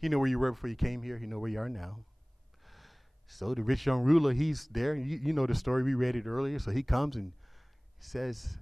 He know where you were before you came here. He know where you are now. So the rich young ruler, he's there. You, you know the story. We read it earlier. So he comes and he says,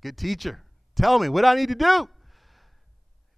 Good teacher, tell me what I need to do.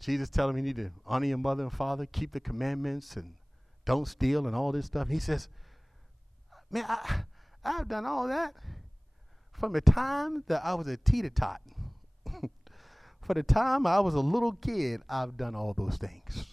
Jesus tell him you need to honor your mother and father, keep the commandments, and don't steal and all this stuff. He says, Man, I, I've done all that from the time that I was a teeter tot. For the time I was a little kid, I've done all those things.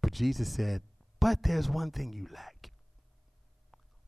But Jesus said, But there's one thing you lack.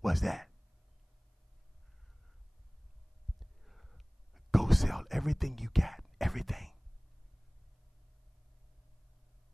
What's that? Go sell everything you got, everything.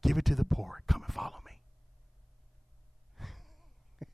Give it to the poor. Come and follow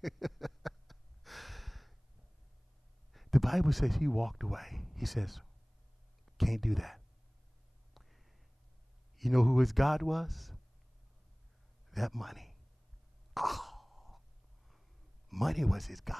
me. the Bible says he walked away. He says, Can't do that. You know who his God was? That money. Oh, money was his God.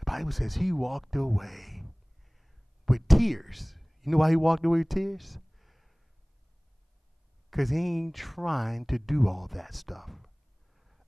The Bible says he walked away with tears. You know why he walked away with tears? Because he ain't trying to do all that stuff.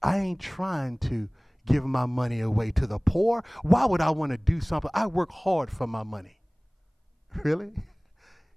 I ain't trying to give my money away to the poor. Why would I want to do something? I work hard for my money. Really?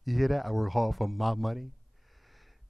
You hear that? I work hard for my money.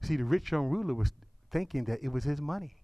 See, the rich young ruler was thinking that it was his money.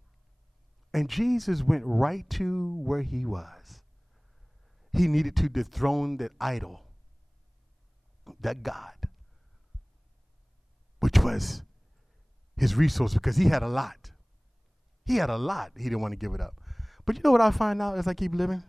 And Jesus went right to where he was. He needed to dethrone that idol, that God, which was his resource because he had a lot. He had a lot. He didn't want to give it up. But you know what I find out as I keep living?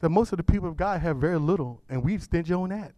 That most of the people of God have very little, and we stingy on that.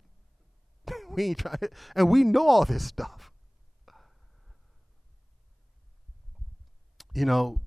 we ain't trying, and we know all this stuff. You know,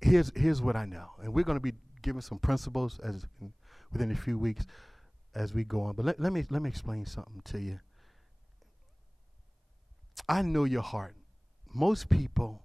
here's here's what I know, and we're going to be giving some principles as in, within a few weeks as we go on. But let, let me let me explain something to you. I know your heart. Most people,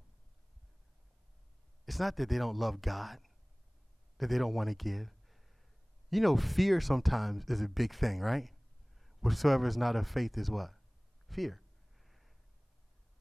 it's not that they don't love God, that they don't want to give. You know, fear sometimes is a big thing, right? Whatsoever is not of faith is what? Fear.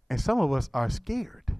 And some of us are scared.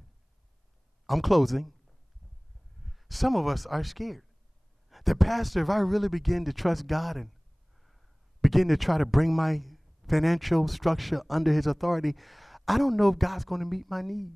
I'm closing. Some of us are scared. The pastor, if I really begin to trust God and begin to try to bring my financial structure under his authority, I don't know if God's going to meet my need.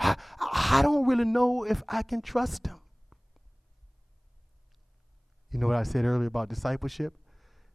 I, I don't really know if I can trust him. You know what I said earlier about discipleship?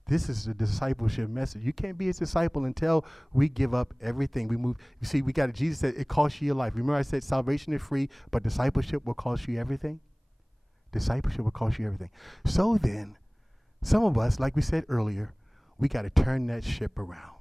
This is the discipleship message. You can't be a disciple until we give up everything. We move. You see, we got. Jesus said it costs you your life. Remember, I said salvation is free, but discipleship will cost you everything. Discipleship will cost you everything. So then, some of us, like we said earlier, we got to turn that ship around.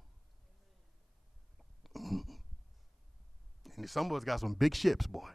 And some of us got some big ships, boy.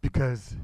Because,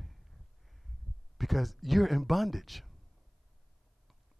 because you're in bondage.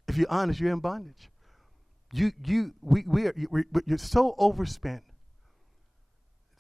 If you're honest, you're in bondage. You, you, we, we are, we, you're so overspent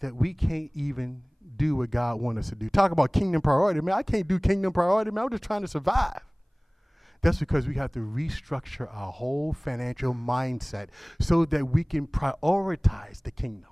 that we can't even do what God wants us to do. Talk about kingdom priority. Man, I can't do kingdom priority. Man, I'm just trying to survive. That's because we have to restructure our whole financial mindset so that we can prioritize the kingdom.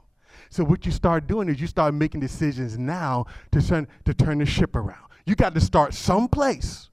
So what you start doing is you start making decisions now to turn to turn the ship around. You got to start someplace.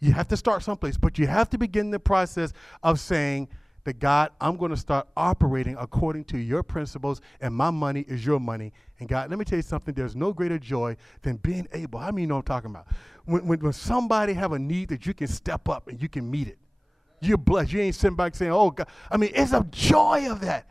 You have to start someplace, but you have to begin the process of saying that God, I'm going to start operating according to your principles, and my money is your money. And God, let me tell you something. There's no greater joy than being able. How many you know what I'm talking about? When, when, when somebody have a need that you can step up and you can meet it, you're blessed. You ain't sitting back saying, "Oh God." I mean, it's a joy of that.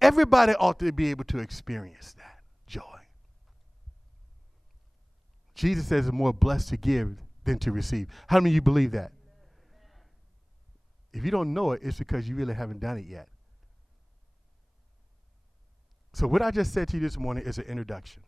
Everybody ought to be able to experience that joy. Jesus says it's more blessed to give than to receive. How many of you believe that? If you don't know it, it's because you really haven't done it yet. So, what I just said to you this morning is an introduction.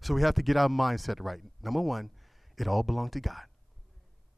So, we have to get our mindset right. Number one, it all belongs to God.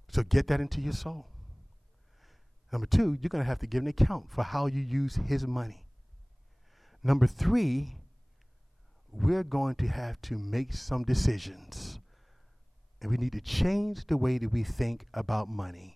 So, get that into your soul. Number two, you're going to have to give an account for how you use His money. Number three, we're going to have to make some decisions. And we need to change the way that we think about money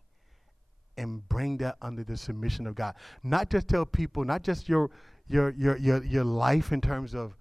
and bring that under the submission of God. Not just tell people, not just your your your your, your life in terms of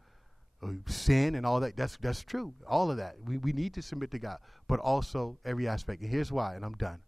uh, sin and all that. That's that's true. All of that. We we need to submit to God, but also every aspect. And here's why, and I'm done.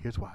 Here's why.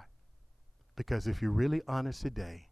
Because if you're really honest today,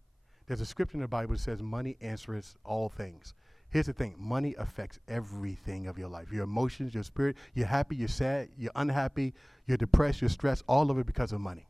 there's a scripture in the Bible that says money answers all things. Here's the thing money affects everything of your life your emotions, your spirit. You're happy, you're sad, you're unhappy, you're depressed, you're stressed, all of it because of money.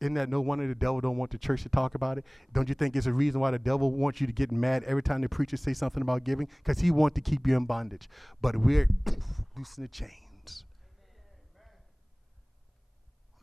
Isn't that no wonder the devil don't want the church to talk about it? Don't you think it's a reason why the devil wants you to get mad every time the preacher say something about giving? Because he wants to keep you in bondage. But we're loosen the chains.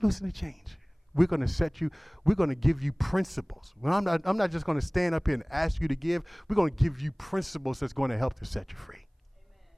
Loosen the chains. We're going to set you, we're going to give you principles. Well, I'm not, I'm not just going to stand up here and ask you to give. We're going to give you principles that's going to help to set you free. Amen.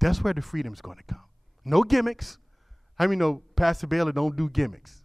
That's where the freedom's going to come. No gimmicks. I mean, no, Pastor Bailey don't do gimmicks.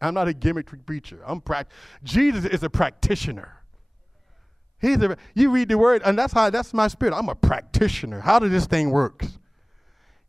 I'm not a gimmick preacher. I'm prac- Jesus is a practitioner. He's a, you read the word, and that's how that's my spirit. I'm a practitioner. How does this thing work?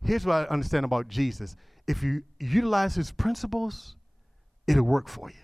Here's what I understand about Jesus. If you utilize his principles, it'll work for you.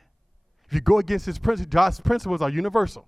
If you go against his principles, God's principles are universal.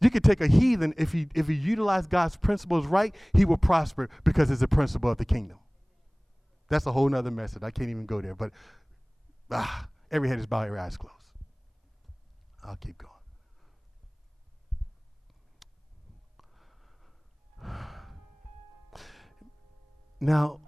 You can take a heathen, if he if he utilize God's principles right, he will prosper because it's a principle of the kingdom. That's a whole nother message. I can't even go there. But Ah, every head is bowed, every eyes closed. I'll keep going. Now,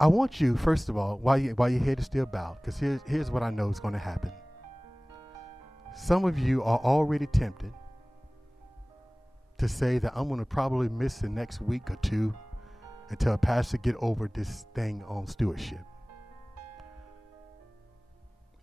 I want you, first of all, while, you, while your head is still bowed, because here's, here's what I know is going to happen. Some of you are already tempted to say that I'm going to probably miss the next week or two until a pastor get over this thing on stewardship.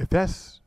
If that's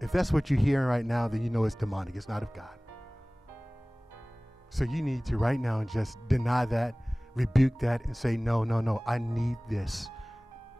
if that's what you're hearing right now, then you know it's demonic. It's not of God. So you need to right now just deny that, rebuke that, and say, no, no, no, I need this.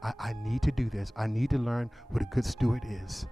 I, I need to do this. I need to learn what a good steward is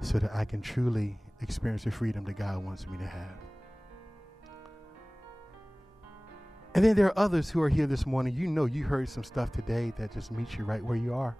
so that I can truly experience the freedom that God wants me to have. And then there are others who are here this morning. You know, you heard some stuff today that just meets you right where you are.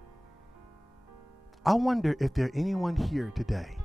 I wonder if there anyone here today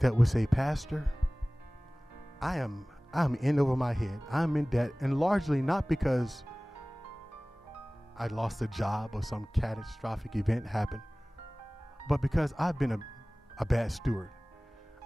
that would say, Pastor, I am I'm in over my head. I'm in debt, and largely not because I lost a job or some catastrophic event happened, but because I've been a, a bad steward.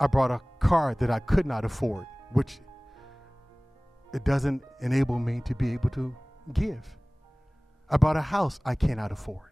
I brought a car that I could not afford, which it doesn't enable me to be able to give. I bought a house I cannot afford.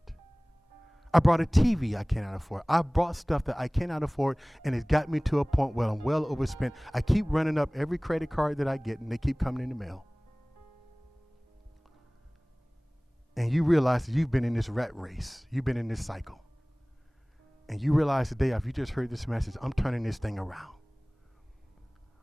I brought a TV I cannot afford. I brought stuff that I cannot afford, and it got me to a point where I'm well overspent. I keep running up every credit card that I get, and they keep coming in the mail. And you realize you've been in this rat race, you've been in this cycle. And you realize today, if you just heard this message, I'm turning this thing around.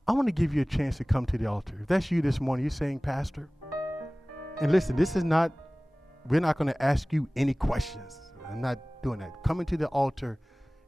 I want to give you a chance to come to the altar. If that's you this morning, you're saying, Pastor, and listen, this is not, we're not going to ask you any questions. I'm not doing that. Coming to the altar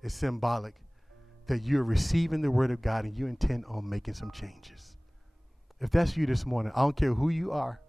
is symbolic that you're receiving the word of God and you intend on making some changes. If that's you this morning, I don't care who you are.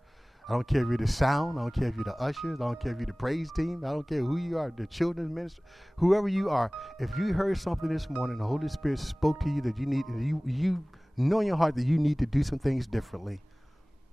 I don't care if you're the sound. I don't care if you're the ushers. I don't care if you're the praise team. I don't care who you are, the children's minister, whoever you are. If you heard something this morning, the Holy Spirit spoke to you that you need, you you know in your heart that you need to do some things differently,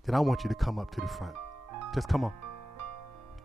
then I want you to come up to the front. Just come on.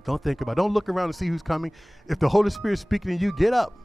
Don't think about it. Don't look around and see who's coming. If the Holy Spirit is speaking to you, get up.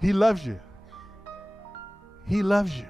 He loves you. He loves you.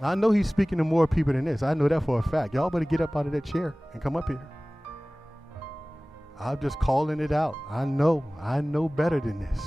I know he's speaking to more people than this. I know that for a fact. Y'all better get up out of that chair and come up here. I'm just calling it out. I know. I know better than this.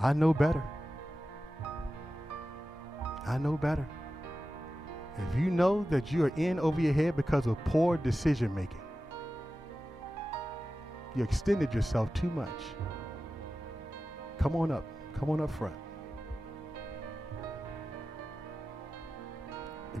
I know better. I know better. If you know that you are in over your head because of poor decision making, you extended yourself too much. Come on up. Come on up front.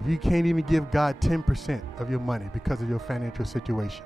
If you can't even give God 10% of your money because of your financial situation,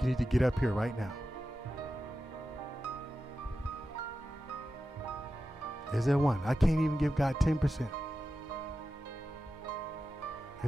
you need to get up here right now. Is there one? I can't even give God 10%.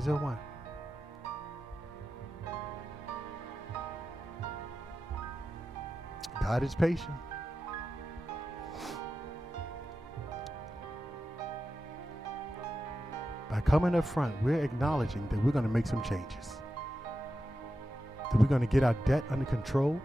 Is there one? God is patient. By coming up front, we're acknowledging that we're going to make some changes. That we're going to get our debt under control.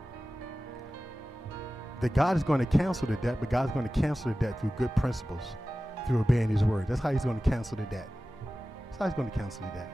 That God is going to cancel the debt, but God's going to cancel the debt through good principles, through obeying His word. That's how He's going to cancel the debt. How He's going to counsel you that.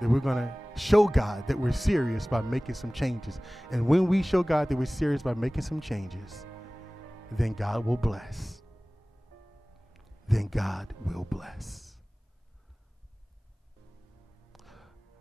That we're going to show God that we're serious by making some changes. And when we show God that we're serious by making some changes, then God will bless. Then God will bless.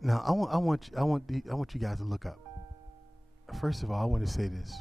Now, I want, I want, I want, the, I want you guys to look up. First of all, I want to say this.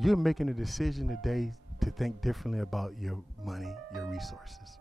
You're making a decision today to think differently about your money, your resources.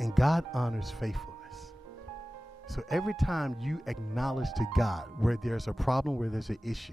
And God honors faithfulness. So every time you acknowledge to God where there's a problem, where there's an issue,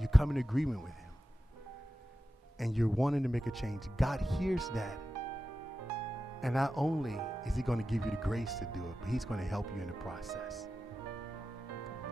you come in agreement with Him, and you're wanting to make a change, God hears that and not only is he going to give you the grace to do it, but he's going to help you in the process.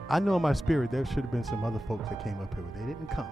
I know in my spirit there should have been some other folks that came up here, but they didn't come.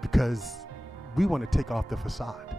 Because we want to take off the facade.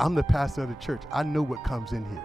I'm the pastor of the church. I know what comes in here.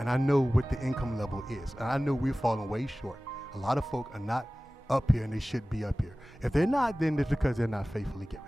And I know what the income level is. And I know we're falling way short. A lot of folk are not up here and they should be up here. If they're not, then it's because they're not faithfully giving.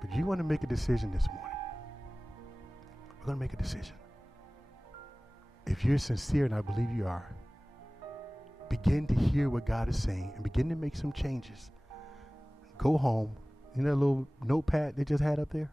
But you want to make a decision this morning. We're going to make a decision. If you're sincere, and I believe you are, begin to hear what God is saying and begin to make some changes. Go home. You know that little notepad they just had up there?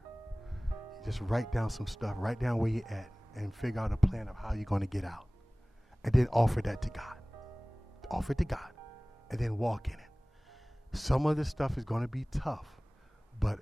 Just write down some stuff, write down where you're at, and figure out a plan of how you're going to get out. And then offer that to God. Offer it to God. And then walk in it. Some of this stuff is going to be tough, but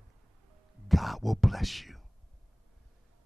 God will bless you.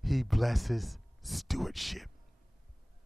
He blesses stewardship.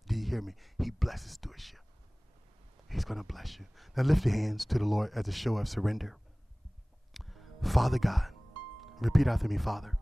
Do you hear me? He blesses stewardship. He's going to bless you. Now lift your hands to the Lord as a show of surrender. Father God, repeat after me, Father.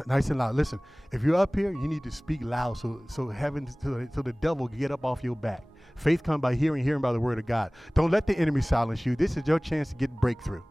Nice and loud. Listen, if you're up here, you need to speak loud so so heaven so, so the devil get up off your back. Faith comes by hearing, hearing by the word of God. Don't let the enemy silence you. This is your chance to get breakthrough.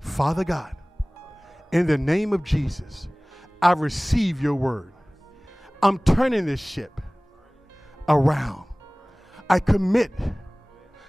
Father God, in the name of Jesus, I receive your word. I'm turning this ship around. I commit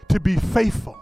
to be faithful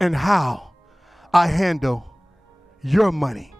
in how I handle your money.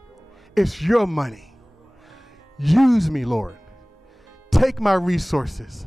It's your money. Use me, Lord. Take my resources.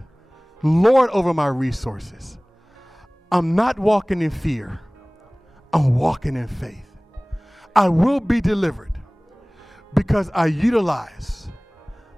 Lord over my resources. I'm not walking in fear. I'm walking in faith. I will be delivered because I utilize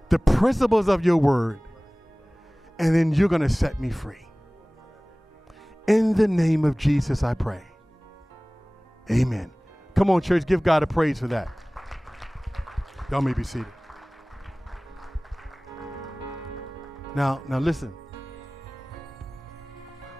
the principles of your word, and then you're going to set me free. In the name of Jesus, I pray. Amen. Come on, church, give God a praise for that. Y'all may be seated. Now, now listen.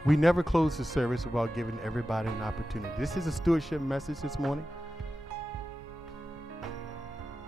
We never close the service without giving everybody an opportunity. This is a stewardship message this morning.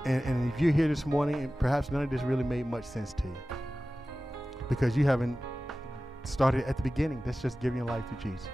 And, and if you're here this morning, and perhaps none of this really made much sense to you because you haven't started at the beginning. That's just giving your life to Jesus.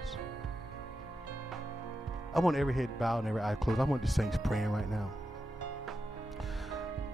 I want every head bowed and every eye closed. I want the saints praying right now.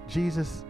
Jesus,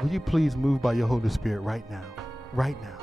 will you please move by your Holy Spirit right now? Right now.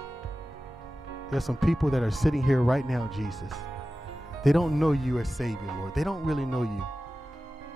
There's some people that are sitting here right now, Jesus. They don't know you as Savior, Lord. They don't really know you.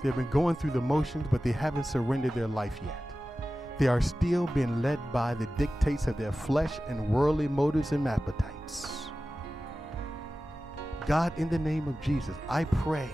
They've been going through the motions, but they haven't surrendered their life yet. They are still being led by the dictates of their flesh and worldly motives and appetites. God, in the name of Jesus, I pray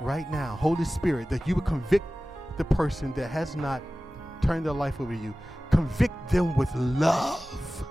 right now, Holy Spirit, that you would convict the person that has not turned their life over to you. Convict them with love.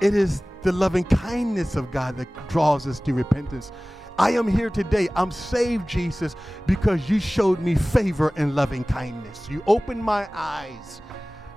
It is the loving kindness of God that draws us to repentance. I am here today. I'm saved, Jesus, because you showed me favor and loving kindness. You opened my eyes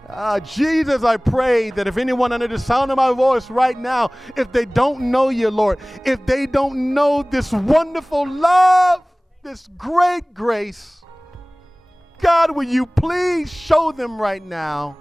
Uh, Jesus, I pray that if anyone under the sound of my voice right now, if they don't know you, Lord, if they don't know this wonderful love, this great grace, God, will you please show them right now?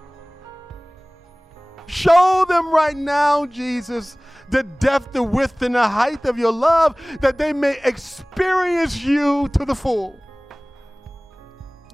Show them right now, Jesus, the depth, the width, and the height of your love, that they may experience you to the full.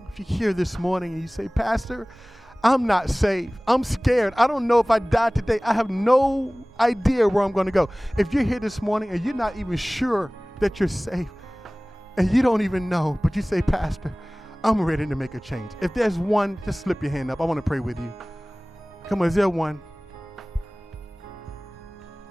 If you're here this morning and you say, Pastor, I'm not saved. I'm scared. I don't know if I die today. I have no idea where I'm going to go. If you're here this morning and you're not even sure that you're safe, and you don't even know, but you say, Pastor, I'm ready to make a change. If there's one, just slip your hand up. I want to pray with you. Come on, is there one?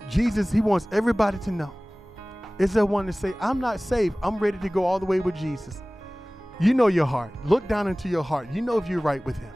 Jesus, He wants everybody to know. Is there one to say, I'm not saved. I'm ready to go all the way with Jesus? You know your heart. Look down into your heart. You know if you're right with Him.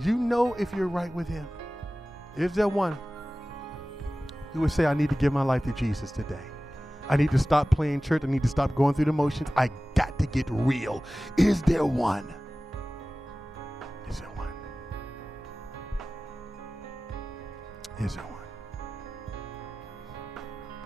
You know if you're right with Him. Is there one who would say, I need to give my life to Jesus today? I need to stop playing church. I need to stop going through the motions. I got to get real. Is there one? Is there one? Is there one?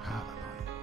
Hallelujah.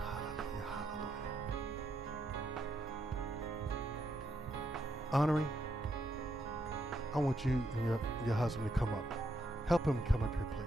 Hallelujah. Hallelujah. Honoring, I want you and your, your husband to come up. Help him come up here, please.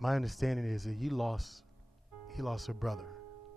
My understanding is that he lost he lost a brother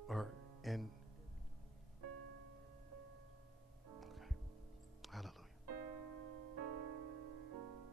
or and okay. hallelujah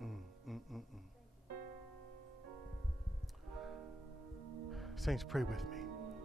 mm, mm, mm, mm. saints pray with me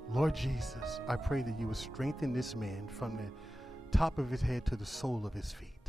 lord jesus i pray that you would strengthen this man from the top of his head to the sole of his feet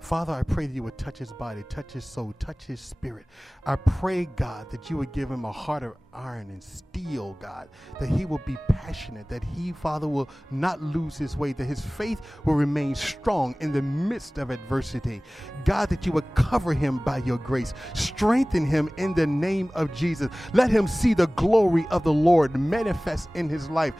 Father, I pray that you would touch his body, touch his soul, touch his spirit. I pray, God, that you would give him a heart of iron and steel, God, that he will be passionate, that he, Father, will not lose his way, that his faith will remain strong in the midst of adversity. God, that you would cover him by your grace, strengthen him in the name of Jesus. Let him see the glory of the Lord manifest in his life.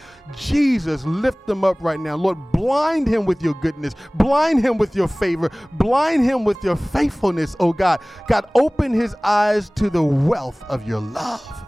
Jesus, lift him up right now. Lord, blind him with your goodness, blind him with your favor, blind him with your faithfulness, oh God. God, open his eyes to the wealth of your love.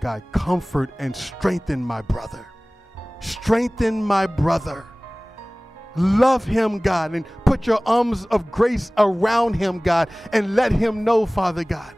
God, comfort and strengthen my brother. Strengthen my brother. Love him, God, and put your arms of grace around him, God, and let him know, Father God,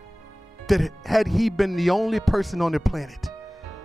that had he been the only person on the planet,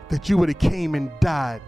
that you would have came and died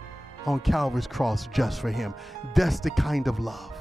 on Calvary's cross just for him. That's the kind of love.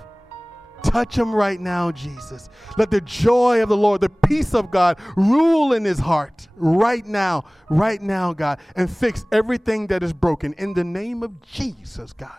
Touch him right now, Jesus. Let the joy of the Lord, the peace of God rule in his heart right now, right now, God, and fix everything that is broken in the name of Jesus, God.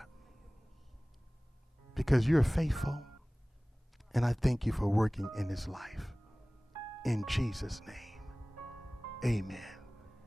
Because you're faithful, and I thank you for working in his life. In Jesus' name, amen.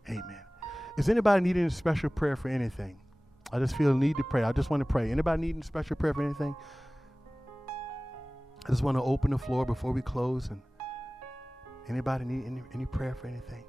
Amen. Is anybody needing a special prayer for anything? I just feel a need to pray. I just want to pray. Anybody needing special prayer for anything? I just want to open the floor before we close. And anybody need any, any prayer for anything?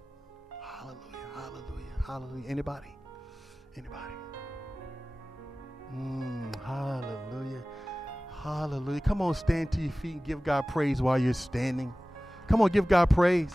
Hallelujah, hallelujah, hallelujah. Anybody? Anybody? Mm, hallelujah, hallelujah. Come on, stand to your feet and give God praise while you're standing. Come on, give God praise.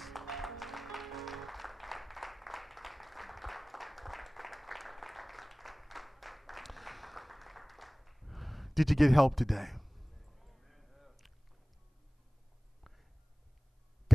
Did you get help today?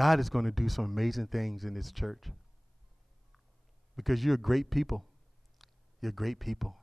God is going to do some amazing things in this church because you're great people. You're great people.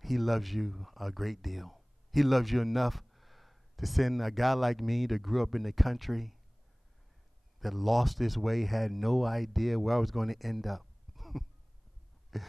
He loves you a great deal. He loves you enough to send a guy like me that grew up in the country, that lost his way, had no idea where I was going to end up.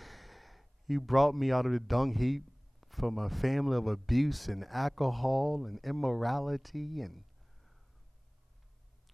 he brought me out of the dung heap from a family of abuse and alcohol and immorality and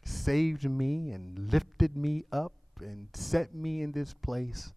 saved me and lifted me up and set me in this place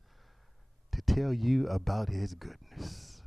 to tell you about his goodness.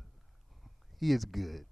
He is good,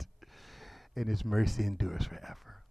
and his mercy endures forever.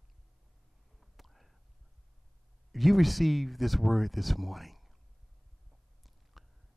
You receive this word this morning.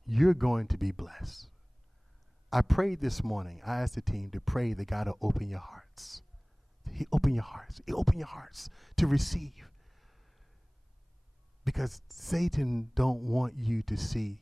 You're going to be blessed. I prayed this morning. I asked the team to pray that God will open your hearts. He open your hearts. He open your hearts to receive. Because Satan don't want you to see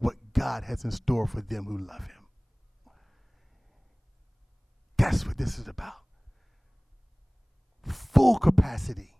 what God has in store for them who love him. That's what this is about. Full capacity,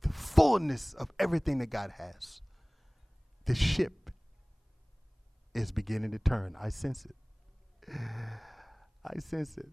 the fullness of everything that God has. The ship is beginning to turn. I sense it. I sense it.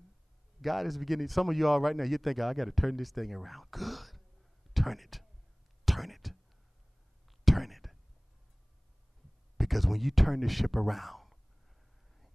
God is beginning. Some of you all right now, you're thinking, I got to turn this thing around. Good. Turn it. Turn it. Because when you turn the ship around,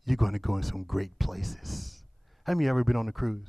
you're going to go in some great places. Have you ever been on a cruise?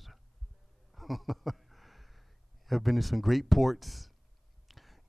Ever been in some great ports?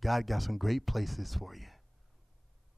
God got some great places for you.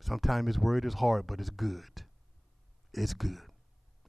Sometimes His word is hard, but it's good. It's good.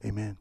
Amen.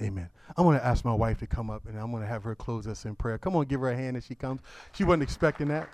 Amen. I'm going to ask my wife to come up and I'm going to have her close us in prayer. Come on, give her a hand as she comes. She wasn't expecting that.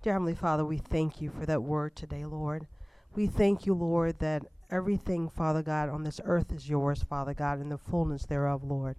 Dear Heavenly Father, we thank you for that word today, Lord. We thank you, Lord, that everything, Father God, on this earth is yours, Father God, and the fullness thereof, Lord.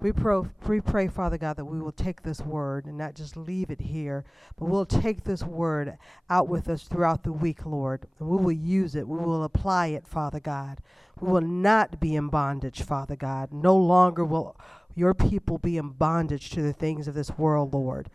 We, pro- we pray, Father God, that we will take this word and not just leave it here, but we'll take this word out with us throughout the week, Lord. And we will use it. We will apply it, Father God. We will not be in bondage, Father God. No longer will your people be in bondage to the things of this world, Lord.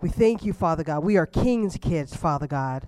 We thank you, Father God. We are king's kids, Father God.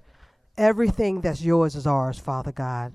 Everything that's yours is ours, Father God.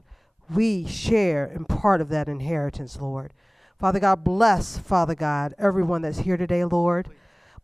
We share in part of that inheritance, Lord. Father God, bless, Father God, everyone that's here today, Lord.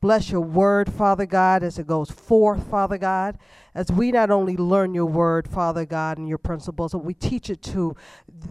Bless your word, Father God, as it goes forth, Father God, as we not only learn your word, Father God, and your principles, but we teach it to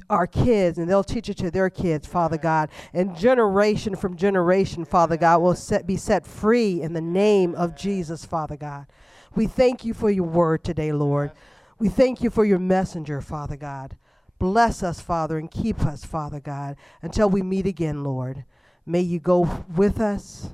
our kids, and they'll teach it to their kids, Father God. And generation from generation, Father God, will set, be set free in the name of Jesus, Father God. We thank you for your word today, Lord. We thank you for your messenger, Father God. Bless us, Father, and keep us, Father God, until we meet again, Lord. May you go with us.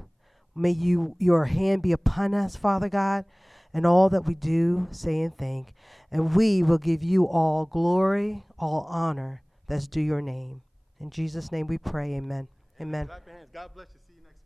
May you your hand be upon us, Father God, and all that we do, say, and think. And we will give you all glory, all honor that's due your name. In Jesus' name we pray. Amen. Amen. God bless you. See you next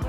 week.